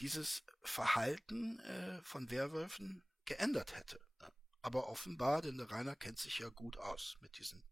dieses Verhalten äh, von Werwölfen geändert hätte. Ne? Aber offenbar, denn der Rainer kennt sich ja gut aus mit diesen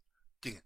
Dingen.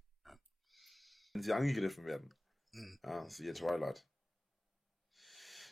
Wenn sie angegriffen werden. Hm. Ja, siehe Twilight.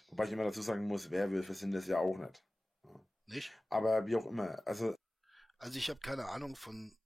Wobei ich immer dazu sagen muss, Werwölfe sind das ja auch nicht. Nicht? Aber wie auch immer, also Also ich habe keine Ahnung von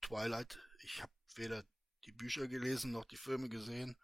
Twilight. Ich habe weder die Bücher gelesen noch die Filme gesehen.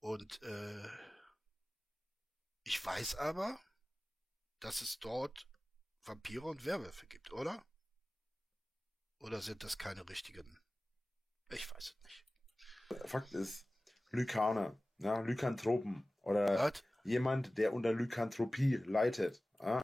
Und äh, ich weiß aber, dass es dort Vampire und Werwölfe gibt, oder? Oder sind das keine richtigen? Ich weiß es nicht. Fakt ist, Lykaner, ja, Lykanthropen oder Was? jemand, der unter Lykanthropie leitet. Ja,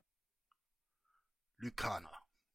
Lykaner.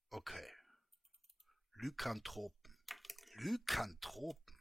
Okay. Lykanthropen. Lykanthropen.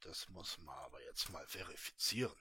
Das muss man aber jetzt mal verifizieren.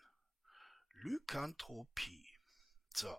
Lykanthropie. So.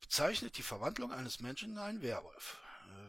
Bezeichnet die Verwandlung eines Menschen in einen Werwolf.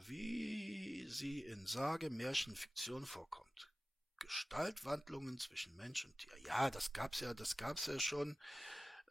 Wie sie in Sage, Märchen, Fiktion vorkommt. Gestaltwandlungen zwischen Mensch und Tier. Ja, das gab's ja, das gab's ja schon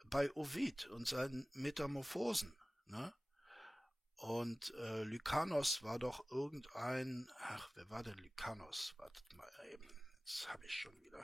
bei Ovid und seinen Metamorphosen. Ne? Und äh, Lykanos war doch irgendein. Ach, wer war denn Lykanos? Wartet mal eben. Jetzt habe ich schon wieder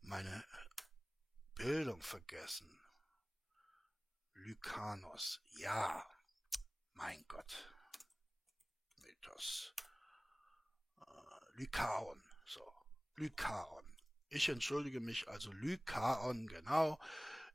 meine Bildung vergessen. Lykanos. Ja. Mein Gott. Mythos. Äh, Lykaon. So. Lykaon. Ich entschuldige mich also. Lykaon, genau.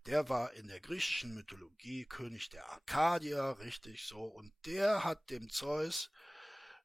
Der war in der griechischen Mythologie König der Arkadier, richtig so. Und der hat dem Zeus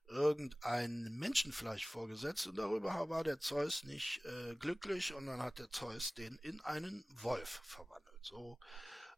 irgendein Menschenfleisch vorgesetzt und darüber war der Zeus nicht äh, glücklich und dann hat der Zeus den in einen Wolf verwandelt. So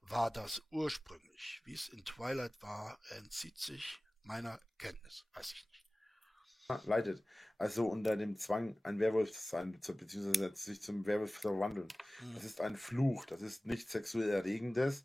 war das ursprünglich. Wie es in Twilight war, entzieht sich meiner Kenntnis. Weiß ich nicht. leitet. Also unter dem Zwang, ein Werwolf zu sein, bezieh- beziehungsweise sich zum Werwolf zu verwandeln. Hm. Das ist ein Fluch, das ist nichts sexuell Erregendes,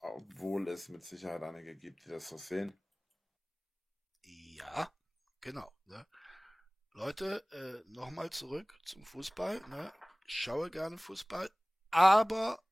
obwohl es mit Sicherheit einige gibt, die das so sehen. Ja, genau. Ne? Leute, äh, nochmal zurück zum Fußball. Ne? Ich schaue gerne Fußball, aber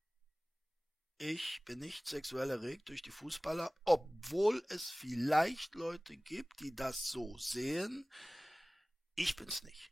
ich bin nicht sexuell erregt durch die Fußballer, obwohl es vielleicht Leute gibt, die das so sehen. Ich bin's nicht.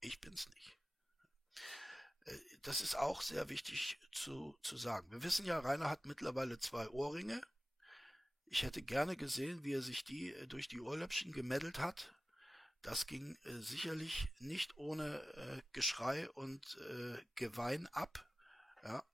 Ich bin's nicht. Äh, Das ist auch sehr wichtig zu, zu sagen. Wir wissen ja, Rainer hat mittlerweile zwei Ohrringe. Ich hätte gerne gesehen, wie er sich die äh, durch die Ohrläppchen gemeddelt hat. Das ging äh, sicherlich nicht ohne Geschrei und Gewein ab. Ja.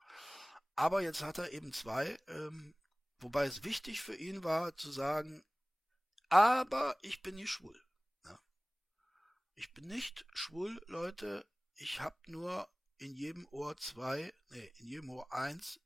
Aber jetzt hat er eben zwei, ähm, wobei es wichtig für ihn war zu sagen, aber ich bin nicht schwul. Ja. Ich bin nicht schwul, Leute. Ich habe nur in jedem Ohr zwei, nee, in jedem Ohr eins,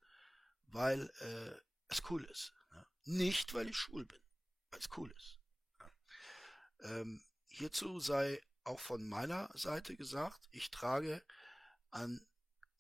weil äh, es cool ist. Ja. Nicht, weil ich schwul bin, weil es cool ist. Ja. Ähm, hierzu sei auch von meiner Seite gesagt, ich trage an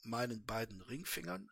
meinen beiden Ringfingern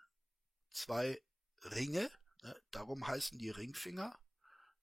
zwei Ringe, ne, darum heißen die Ringfinger.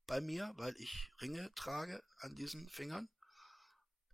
bei mir, weil ich Ringe trage an diesen Fingern.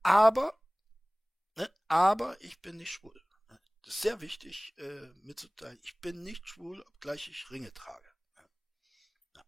Aber, ne, aber ich bin nicht schwul. Das ist sehr wichtig äh, mitzuteilen. Ich bin nicht schwul, obgleich ich Ringe trage. Ja.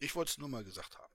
Ich wollte es nur mal gesagt haben.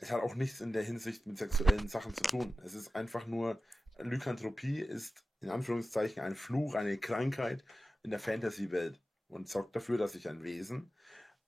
Es hat auch nichts in der Hinsicht mit sexuellen Sachen zu tun. Es ist einfach nur, Lykanthropie ist in Anführungszeichen ein Fluch, eine Krankheit in der Fantasy-Welt und sorgt dafür, dass sich ein Wesen,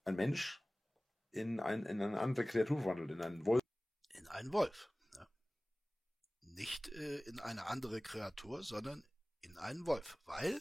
ein Mensch, in, ein, in eine andere Kreatur verwandelt, in einen Wolf. In einen Wolf. Ja. Nicht äh, in eine andere Kreatur, sondern in einen Wolf, weil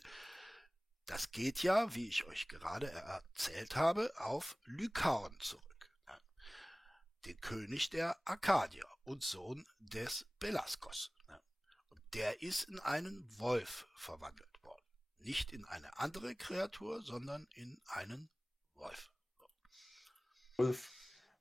das geht ja, wie ich euch gerade erzählt habe, auf Lykaon zurück, ja. den König der Arkadier und Sohn des Pelaskos. Ja. Und der ist in einen Wolf verwandelt. Nicht in eine andere Kreatur, sondern in einen Wolf. Wolf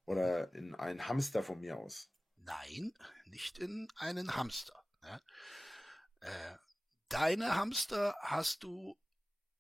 oder in einen Hamster von mir aus. Nein, nicht in einen Hamster. Ja. Äh, deine Hamster hast du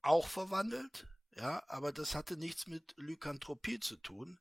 auch verwandelt, ja, aber das hatte nichts mit Lykanthropie zu tun.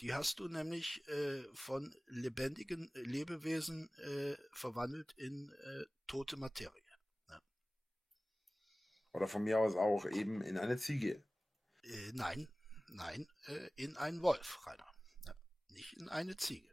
Die hast du nämlich äh, von lebendigen Lebewesen äh, verwandelt in äh, tote Materie. Oder von mir aus auch eben in eine Ziege. Äh, nein, nein, äh, in einen Wolf, Rainer. Ja, nicht in eine Ziege.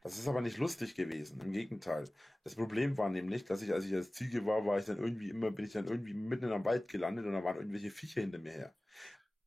Das ist aber nicht lustig gewesen, im Gegenteil. Das Problem war nämlich, dass ich, als ich als Ziege war, war ich dann irgendwie immer, bin ich dann irgendwie mitten in einem Wald gelandet und da waren irgendwelche Viecher hinter mir her.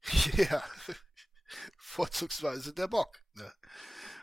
Ja, vorzugsweise der Bock. Ne?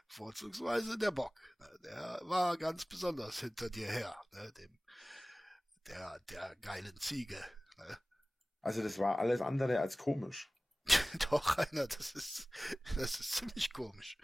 Vorzugsweise der Bock. Ne? Der war ganz besonders hinter dir her, ne? Dem, der, der geilen Ziege. Ne? Also das war alles andere als komisch. Doch, Rainer, das ist, das ist ziemlich komisch.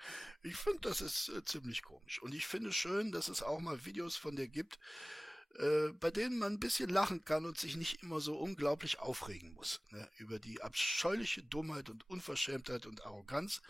Ich finde, das ist äh, ziemlich komisch. Und ich finde schön, dass es auch mal Videos von dir gibt, äh, bei denen man ein bisschen lachen kann und sich nicht immer so unglaublich aufregen muss. Ne, über die abscheuliche Dummheit und Unverschämtheit und Arroganz,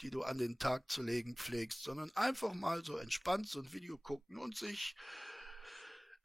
die du an den Tag zu legen pflegst, sondern einfach mal so entspannt so ein Video gucken und sich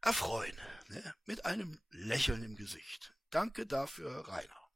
erfreuen. Ne, mit einem Lächeln im Gesicht. Danke dafür, Rainer.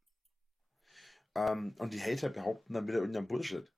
Ähm, und die Hater behaupten dann wieder irgendein Bullshit.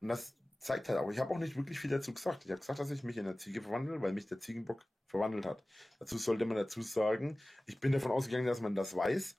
Und das zeigt halt auch, ich habe auch nicht wirklich viel dazu gesagt. Ich habe gesagt, dass ich mich in eine Ziege verwandle, weil mich der Ziegenbock verwandelt hat. Dazu sollte man dazu sagen, ich bin davon ausgegangen, dass man das weiß.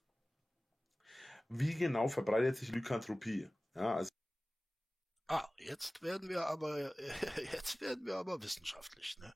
Wie genau verbreitet sich Lykanthropie? Ja, also Ah, jetzt werden wir aber jetzt werden wir aber wissenschaftlich. Ne?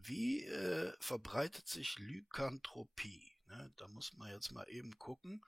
Wie äh, verbreitet sich Lykanthropie? Ne? Da muss man jetzt mal eben gucken.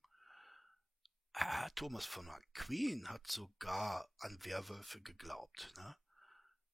Ah, Thomas von Aquin hat sogar an Werwölfe geglaubt. Ne?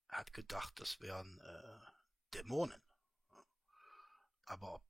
Er hat gedacht, das wären äh, Dämonen. Aber ob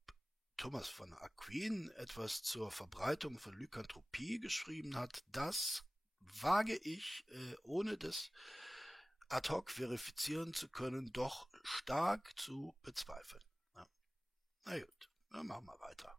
Thomas von Aquin etwas zur Verbreitung von Lykanthropie geschrieben hat, das wage ich, äh, ohne das ad hoc verifizieren zu können, doch stark zu bezweifeln. Ja. Na gut, dann machen wir weiter.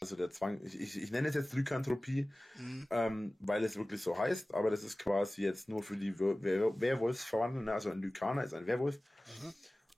Also der Zwang, ich, ich, ich nenne es jetzt Lykanthropie, mhm. ähm, weil es wirklich so heißt, aber das ist quasi jetzt nur für die Wer Werwolfsverwandlung, ne? also ein Lykaner ist ein Werwolf. Mhm.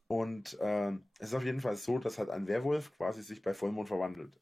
Und ähm, es ist auf jeden Fall so, dass halt ein Werwolf quasi sich bei Vollmond verwandelt.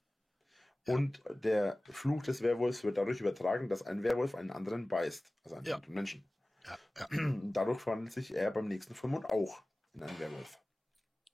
Ja. Und der Fluch des Werwolfs wird dadurch übertragen, dass ein Werwolf einen anderen beißt, also einen ja. Menschen. Ja, ja. Dadurch verwandelt sich er beim nächsten Vollmond auch in einen Werwolf.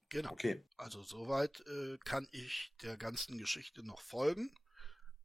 Genau. Okay. Also soweit äh, kann ich der ganzen Geschichte noch folgen.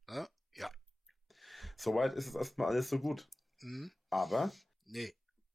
Ja. ja. Soweit ist es erstmal alles so gut. Mhm. Aber. Nee,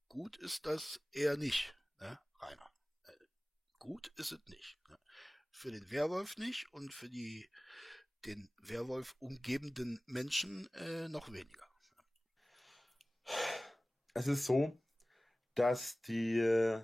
gut ist das eher nicht, ne, Rainer. Äh, gut ist es nicht. Ne? Für den Werwolf nicht und für die den Werwolf umgebenden Menschen äh, noch weniger. Es ist so, dass die äh,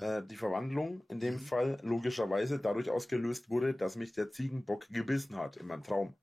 äh, die Verwandlung in dem mhm. Fall logischerweise dadurch ausgelöst wurde, dass mich der Ziegenbock gebissen hat in meinem Traum.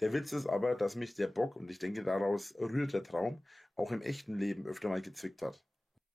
Der Witz ist aber, dass mich der Bock, und ich denke daraus rührt der Traum, auch im echten Leben öfter mal gezwickt hat.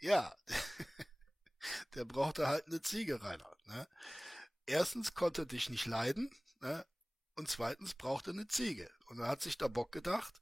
ja, der brauchte halt eine Ziege, Rainer. Ne? Erstens konnte er dich nicht leiden, ne? Und zweitens brauchte eine Ziege. Und da hat sich der Bock gedacht,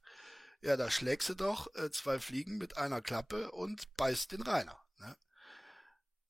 ja, da schlägst du doch äh, zwei Fliegen mit einer Klappe und beißt den Rainer. Ne?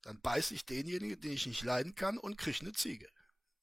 Dann beiße ich denjenigen, den ich nicht leiden kann und kriege eine Ziege.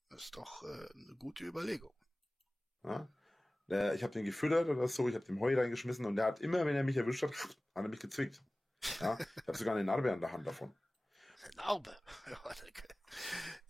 Das ist doch äh, eine gute Überlegung. Ja? Ich habe den gefüttert oder so, ich habe dem Heu reingeschmissen und der hat immer, wenn er mich erwischt hat, hat er mich gezwickt. Ja? Ich habe sogar eine Narbe an der Hand davon. Eine Narbe?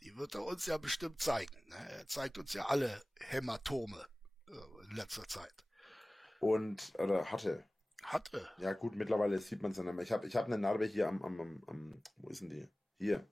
Die wird er uns ja bestimmt zeigen. Ne? Er zeigt uns ja alle Hämatome äh, in letzter Zeit. Und, oder hatte. Hatte? Ja gut, mittlerweile sieht man es dann. Ich habe ich hab eine Narbe hier am, am, am, am, wo ist denn die? Hier.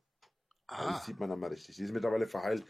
Ah. Die sieht man dann mal richtig. Die ist mittlerweile verheilt.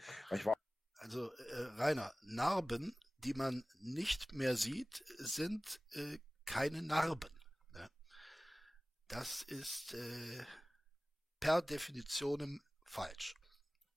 Also äh, Rainer, Narben, die man nicht mehr sieht, sind äh, keine Narben. Ne? Das ist äh, per Definition falsch.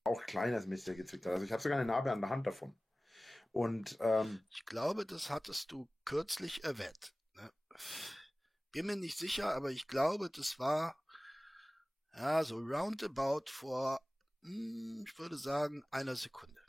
Auch kleiner als mich der gezwickt hat. Also ich habe sogar eine Narbe an der Hand davon. Und ähm, ich glaube, das hattest du kürzlich erwähnt. Ne? Bin mir nicht sicher, aber ich glaube, das war ja so roundabout vor, hm, ich würde sagen, einer Sekunde.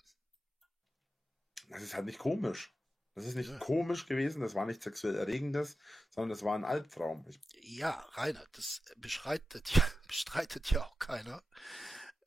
Das ist halt nicht komisch. Das ist nicht ja. komisch gewesen, das war nicht sexuell erregendes, sondern das war ein Albtraum. Ich ja, Rainer, das bestreitet ja, bestreitet ja auch keiner.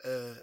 Äh,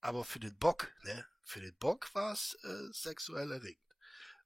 aber für den Bock, ne? Für den Bock war es äh, sexuell erregend.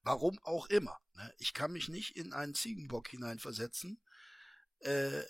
Warum auch immer. Ne? Ich kann mich nicht in einen Ziegenbock hineinversetzen, äh,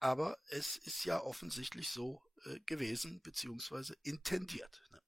aber es ist ja offensichtlich so äh, gewesen, beziehungsweise intendiert. Ne?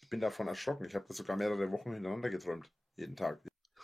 Ich bin davon erschrocken. Ich habe das sogar mehrere Wochen hintereinander geträumt. Jeden Tag.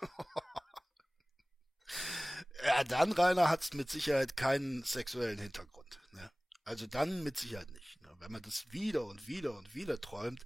ja, dann, Rainer, hat es mit Sicherheit keinen sexuellen Hintergrund. Ne? Also dann mit Sicherheit nicht. Ne? Wenn man das wieder und wieder und wieder träumt,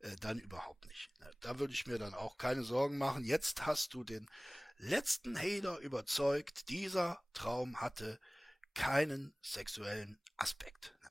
äh, dann überhaupt nicht. Ne? Da würde ich mir dann auch keine Sorgen machen. Jetzt hast du den letzten Hater überzeugt, dieser Traum hatte keinen sexuellen Aspekt. Ne?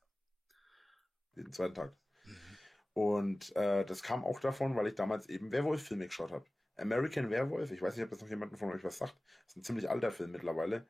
Jeden zweiten Tag. Mhm. Und äh, das kam auch davon, weil ich damals eben Werwolf-Filme geschaut habe. American Werewolf, ich weiß nicht, ob das noch jemanden von euch was sagt. Das ist ein ziemlich alter Film mittlerweile.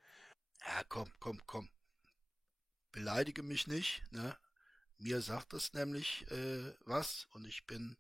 Ja, komm, komm, komm. Beleidige mich nicht, ne? Mir sagt das nämlich äh, was und ich bin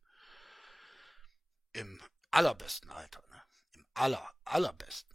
im allerbesten Alter, ne? Im aller, allerbesten.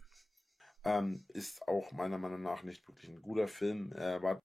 Ähm, ist auch meiner Meinung nach nicht wirklich ein guter Film. Er war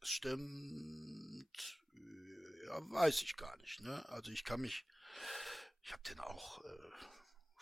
das stimmt. Ja, weiß ich gar nicht, ne? Also ich kann mich, ich habe den auch äh,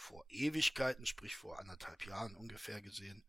vor Ewigkeiten, sprich vor anderthalb Jahren ungefähr gesehen.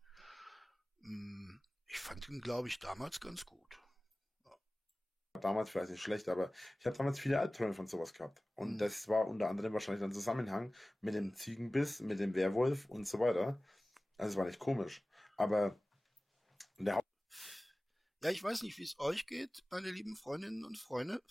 Hm, ich fand ihn, glaube ich, damals ganz gut. Damals vielleicht nicht schlecht, aber ich habe damals viele Albträume von sowas gehabt. Und mhm. das war unter anderem wahrscheinlich ein Zusammenhang mit dem Ziegenbiss, mit dem Werwolf und so weiter. Also es war nicht komisch. Aber der Haupt ja, ich weiß nicht, wie es euch geht, meine lieben Freundinnen und Freunde.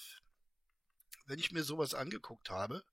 Wenn ich mir sowas angeguckt habe,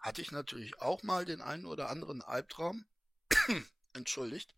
hatte ich natürlich auch mal den einen oder anderen Albtraum. Entschuldigt.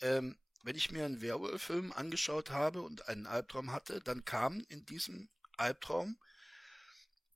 Ähm, wenn ich mir einen Werwolf-Film angeschaut habe und einen Albtraum hatte, dann kamen in diesem Albtraum,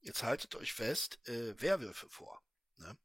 jetzt haltet euch fest, äh, Werwölfe vor. Ne?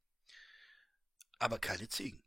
Aber keine Ziegen.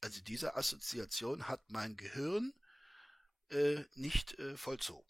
Also diese Assoziation hat mein Gehirn äh, nicht äh, vollzogen.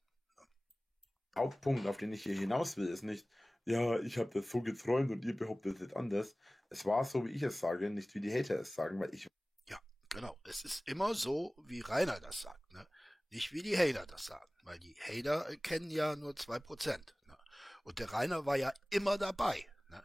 Hauptpunkt, auf den ich hier hinaus will, ist nicht, ja, ich habe das so geträumt und ihr behauptet es anders. Es war so, wie ich es sage, nicht wie die Hater es sagen, weil ich. Ja, genau. Es ist immer so, wie Rainer das sagt, ne? Nicht wie die Hater das sagen, weil die Hater kennen ja nur 2%. Ne? Und der Rainer war ja immer dabei. Ne?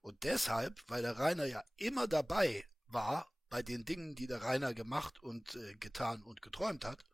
Und deshalb, weil der Rainer ja immer dabei war bei den Dingen, die der Rainer gemacht und äh, getan und geträumt hat,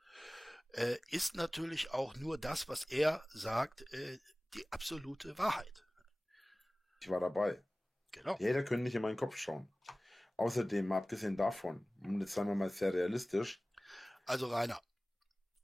äh, ist natürlich auch nur das, was er sagt, äh, die absolute Wahrheit. Ich war dabei. Genau. Die Hater können nicht in meinen Kopf schauen. Außerdem, abgesehen davon, und jetzt sagen wir mal sehr realistisch. Also Rainer,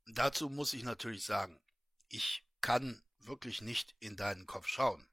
dazu muss ich natürlich sagen, ich kann wirklich nicht in deinen Kopf schauen.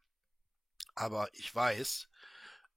Aber ich weiß,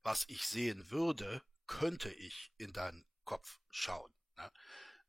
was ich sehen würde, könnte ich in deinen Kopf schauen. Ne?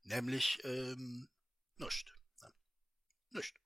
Nämlich ähm, nichts. Ne? Nichts.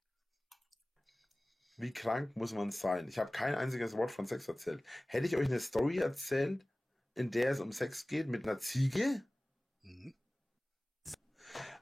Wie krank muss man sein? Ich habe kein einziges Wort von Sex erzählt. Hätte ich euch eine Story erzählt, in der es um Sex geht mit einer Ziege? Mhm.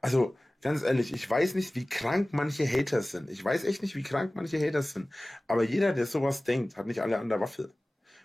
Also, ganz ehrlich, ich weiß nicht, wie krank manche Hater sind. Ich weiß echt nicht, wie krank manche Hater sind. Aber jeder, der sowas denkt, hat nicht alle an der Waffel.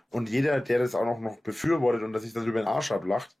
Und jeder, der das auch noch, noch befürwortet und dass sich darüber den Arsch ablacht,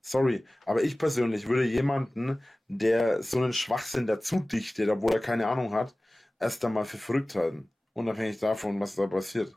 sorry, aber ich persönlich würde jemanden der so einen Schwachsinn dazu dichtet, obwohl er keine Ahnung hat, erst einmal für verrückt halten. Unabhängig davon, was da passiert.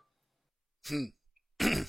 Hm.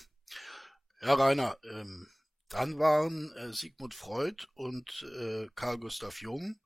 Ja, Rainer, ähm, dann waren äh, Sigmund Freud und äh, Carl Gustav Jung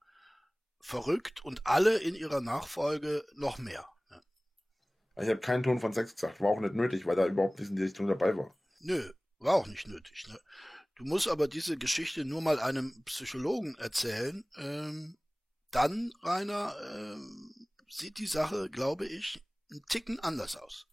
verrückt und alle in ihrer Nachfolge noch mehr. Ne? Ich habe keinen Ton von Sex gesagt, war auch nicht nötig, weil da überhaupt nicht in die Richtung dabei war. Nö, war auch nicht nötig. Ne? Du musst aber diese Geschichte nur mal einem Psychologen erzählen. Ähm, dann, Rainer, ähm, sieht die Sache, glaube ich, einen Ticken anders aus.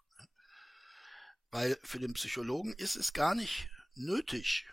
Weil für den Psychologen ist es gar nicht nötig,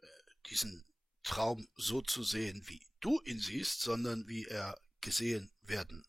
äh, diesen Traum so zu sehen, wie du ihn siehst, sondern wie er gesehen werden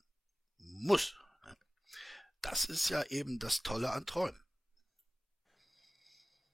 muss. Das ist ja eben das Tolle an Träumen.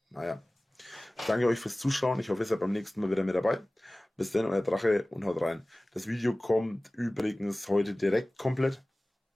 Naja. Danke euch fürs Zuschauen. Ich hoffe, ihr seid beim nächsten Mal wieder mit dabei. Bis dann, euer Drache und haut rein. Das Video kommt übrigens heute direkt komplett.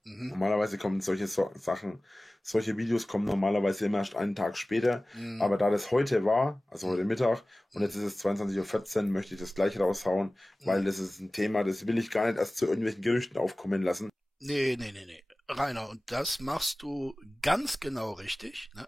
Mhm. Normalerweise kommen solche so Sachen, solche Videos kommen normalerweise immer erst einen Tag später. Mhm. Aber da das heute war, also heute Mittag, und jetzt ist es 22.14 Uhr, möchte ich das gleich raushauen, mhm. weil das ist ein Thema, das will ich gar nicht erst zu irgendwelchen Gerüchten aufkommen lassen. Nee, nee, nee, nee. Rainer, und das machst du ganz genau richtig, ne?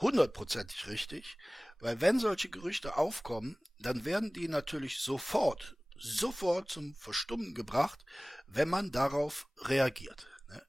hundertprozentig richtig, weil wenn solche Gerüchte aufkommen, dann werden die natürlich sofort, sofort zum Verstummen gebracht, wenn man darauf reagiert. Ne?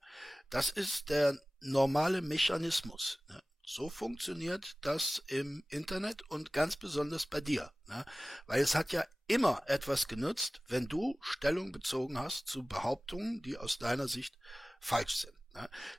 Das ist der normale Mechanismus. Ne? So funktioniert das im Internet und ganz besonders bei dir. Ne? Weil es hat ja immer etwas genützt, wenn du Stellung bezogen hast zu Behauptungen, die aus deiner Sicht falsch sind.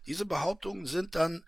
Diese Behauptungen sind dann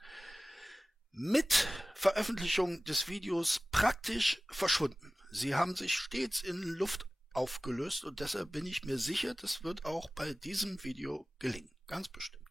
mit Veröffentlichung des Videos praktisch verschwunden. Sie haben sich stets in Luft aufgelöst und deshalb bin ich mir sicher, das wird auch bei diesem Video gelingen. Ganz bestimmt.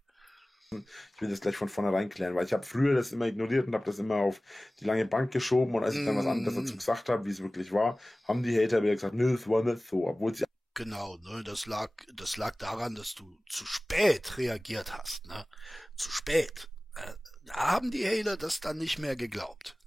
Ich will das gleich von vornherein klären, weil ich habe früher das immer ignoriert und habe das immer auf die lange Bank geschoben und als ich dann was anderes dazu mm. gesagt habe, wie es wirklich war, haben die Hater wieder gesagt, nö, es war nicht so, obwohl sie Genau, ne, das lag, das lag daran, dass du zu spät reagiert hast, ne? Zu spät. Haben die Hater das dann nicht mehr geglaubt.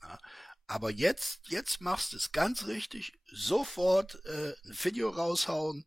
Aber jetzt, jetzt machst du es ganz richtig, sofort äh, ein Video raushauen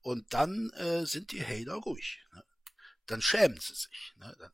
und dann äh, sind die Hater ruhig. Ne? Dann schämen sie sich. Ne? Dann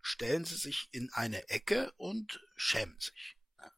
stellen sie sich in eine Ecke und schämen sich. Ne?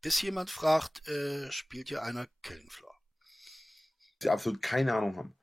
Bis jemand fragt, äh, spielt hier einer Killing Floor? Sie absolut keine Ahnung haben.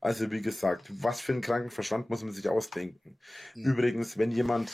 Also wie gesagt, was für einen kranken Verstand muss man sich ausdenken. Mhm. Übrigens, wenn jemand...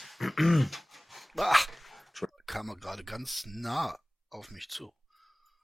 Ach, kam er gerade ganz nah auf mich zu.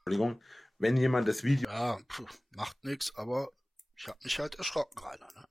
Entschuldigung, wenn jemand das Video... Ja, pf, macht nichts, aber ich habe mich halt erschrocken, Rainer. Ne?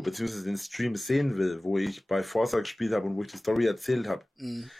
beziehungsweise den Stream sehen will, wo ich bei Forza gespielt habe und wo ich die Story erzählt habe. Mhm.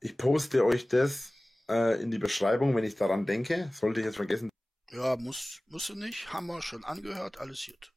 Ich poste euch das äh, in die Beschreibung, wenn ich daran denke. Sollte ich jetzt vergessen, ja, muss, musst du nicht. Haben wir schon angehört, alles gut.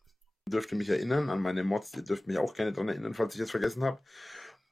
Dürft ihr mich erinnern an meine Mods, ihr dürft mich auch gerne daran erinnern, falls ich es vergessen habe.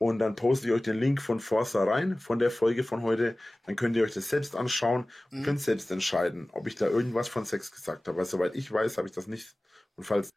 Und dann poste ich euch den Link von Forza rein, von der Folge von heute. Dann könnt ihr euch das selbst anschauen und mhm. könnt selbst entscheiden, ob ich da irgendwas von Sex gesagt habe. Weil soweit ich weiß, habe ich das nicht. Und falls.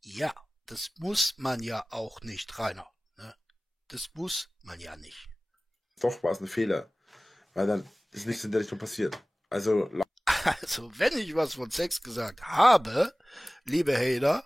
Ja, das muss man ja auch nicht, Rainer. Ne? Das muss man ja nicht. Doch, war es ein Fehler. Weil dann ist nichts in der Richtung passiert. Also also, wenn ich was von Sex gesagt habe, liebe Hater,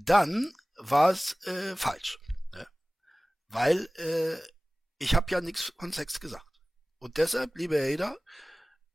dann war es äh, falsch. Weil äh, ich habe ja nichts von Sex gesagt. Und deshalb, liebe Hater,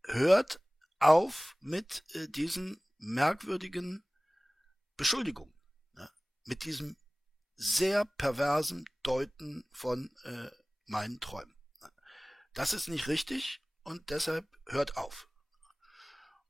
hört auf mit äh, diesen merkwürdigen Beschuldigungen. Ne? Mit diesem sehr perversen Deuten von äh, meinen Träumen. Ne? Das ist nicht richtig und deshalb hört auf.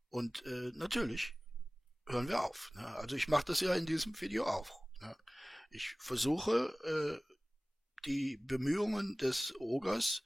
Und äh, natürlich hören wir auf. Ne? Also ich mache das ja in diesem Video auch. Ne? Ich versuche äh, die Bemühungen des Ogers,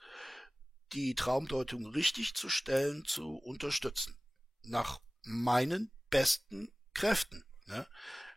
die Traumdeutung richtig zu stellen, zu unterstützen. Nach meinen besten Kräften. Ne?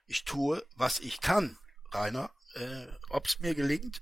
Ich tue, was ich kann, Rainer. Äh, Ob es mir gelingt,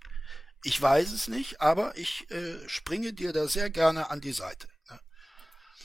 ich weiß es nicht, aber ich äh, springe dir da sehr gerne an die Seite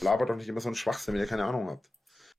labert doch nicht immer so einen Schwachsinn, wenn ihr keine Ahnung habt.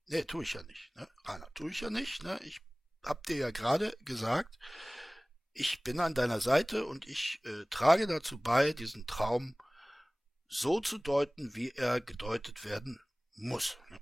Nee, tue ich ja nicht. Ne? Rainer, tue ich ja nicht. Ne? Ich hab dir ja gerade gesagt, ich bin an deiner Seite und ich äh, trage dazu bei, diesen Traum so zu deuten, wie er gedeutet werden muss. Ne?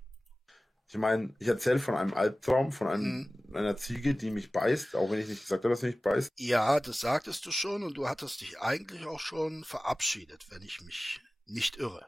Ich meine, ich erzähle von einem Albtraum, von einem, mhm. einer Ziege, die mich beißt, auch wenn ich nicht gesagt habe, dass sie mich beißt. Ja, das sagtest du schon und du hattest dich eigentlich auch schon verabschiedet, wenn ich mich nicht irre.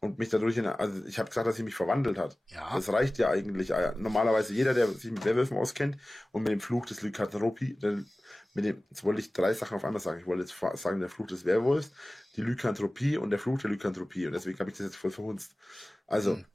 Und mich dadurch, in, also ich habe gesagt, dass sie mich verwandelt hat. Ja. Das reicht ja eigentlich. Äh, normalerweise jeder, der sich mit Werwölfen auskennt und mit dem Fluch des Lycanthropie, mit dem, jetzt wollte ich drei Sachen auf einmal sagen. Ich wollte jetzt sagen, der Fluch des Werwolfs, die Lykanthropie und der Fluch der Lykanthropie. Und deswegen habe ich das jetzt voll verhunzt. Also, hm.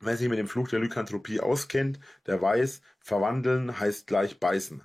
Wer sich mit dem Fluch der Lykanthropie auskennt, der weiß, verwandeln heißt gleich beißen.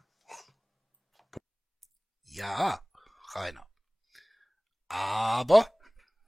Ja, Rainer. Aber,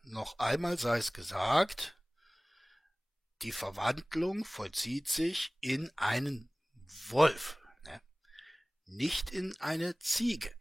noch einmal sei es gesagt, die Verwandlung vollzieht sich in einen Wolf, ne? nicht in eine Ziege.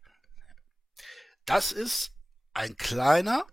Das ist ein kleiner,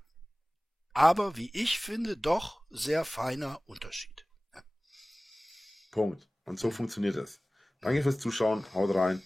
aber wie ich finde, doch sehr feiner Unterschied. Punkt. Und so funktioniert es. Danke fürs Zuschauen. Haut rein.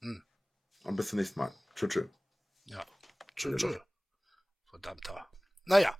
Hm. Und bis zum nächsten Mal. Tschüss. tschüss. Ja. Tschüss. Verdammter. Naja,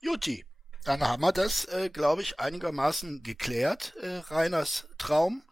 Juti. Dann haben wir das, äh, glaube ich, einigermaßen geklärt, äh, Reiners Traum.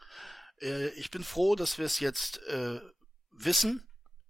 Äh, ich bin froh, dass wir es jetzt äh, wissen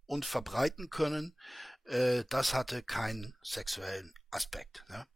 und verbreiten können. Äh, das hatte keinen sexuellen Aspekt. Ne?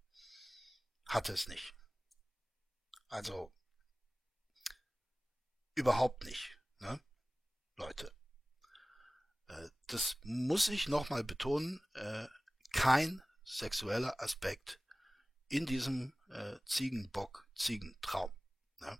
Hatte es nicht. Also überhaupt nicht, ne? Leute. Äh, das muss ich nochmal betonen, äh, kein sexueller Aspekt in diesem äh, Ziegenbock-Ziegentraum. Ne?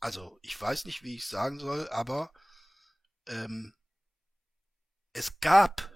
Also ich weiß nicht, wie ich sagen soll, aber ähm, es gab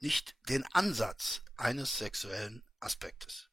nicht den Ansatz eines sexuellen Aspektes.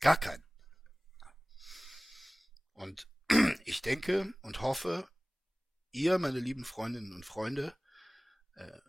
Gar keinen. Und ich denke und hoffe, ihr, meine lieben Freundinnen und Freunde, äh,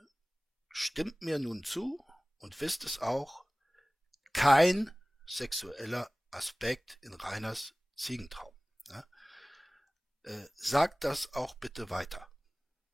stimmt mir nun zu und wisst es auch, kein sexueller Aspekt in Reiners Ziegentraum. Äh, sagt das auch bitte weiter.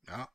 Ja?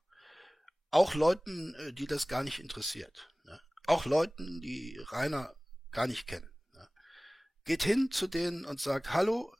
Auch Leuten, äh, die das gar nicht interessiert. Ja? Auch Leuten, die Rainer gar nicht kennen geht hin zu denen und sagt, hallo,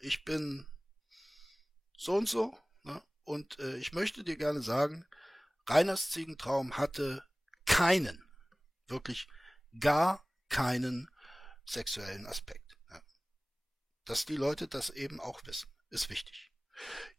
ich bin so und so ne? und äh, ich möchte dir gerne sagen, Reiners Ziegentraum hatte keinen, wirklich gar keinen sexuellen Aspekt. Ne? Dass die Leute das eben auch wissen, ist wichtig.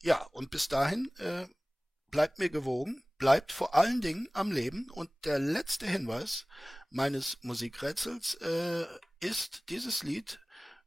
Ja, und bis dahin äh, bleibt mir gewogen, bleibt vor allen Dingen am Leben und der letzte Hinweis meines Musikrätsels äh, ist, dieses Lied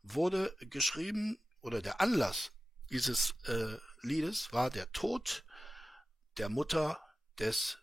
wurde geschrieben oder der Anlass dieses äh, Liedes war der Tod der Mutter des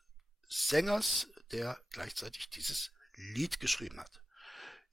Sängers, der gleichzeitig dieses Lied geschrieben hat.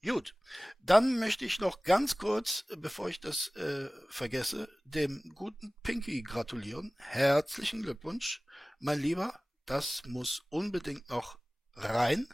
Gut, dann möchte ich noch ganz kurz, bevor ich das äh, vergesse, dem guten Pinky gratulieren. Herzlichen Glückwunsch, mein Lieber. Das muss unbedingt noch rein.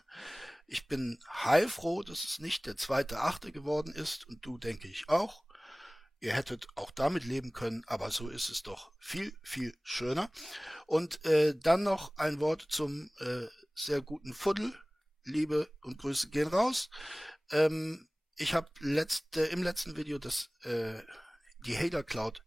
Ich bin heilfroh, dass es nicht der zweite Achte geworden ist und du denke ich auch. Ihr hättet auch damit leben können, aber so ist es doch viel, viel schöner. Und äh, dann noch ein Wort zum äh, sehr guten Fuddel. Liebe und Grüße gehen raus. Ähm, ich habe letzte, im letzten Video das, äh, die Hater Cloud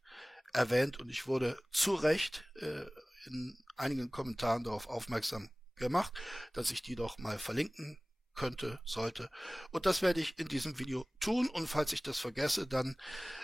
erwähnt und ich wurde zu Recht äh, in einigen Kommentaren darauf aufmerksam gemacht, dass ich die doch mal verlinken könnte, sollte. Und das werde ich in diesem Video tun. Und falls ich das vergesse, dann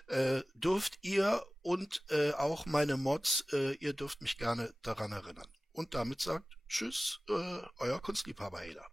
äh, dürft ihr und äh, auch meine Mods, äh, ihr dürft mich gerne daran erinnern. Und damit sagt Tschüss, äh, euer Kunstliebhaber Eder.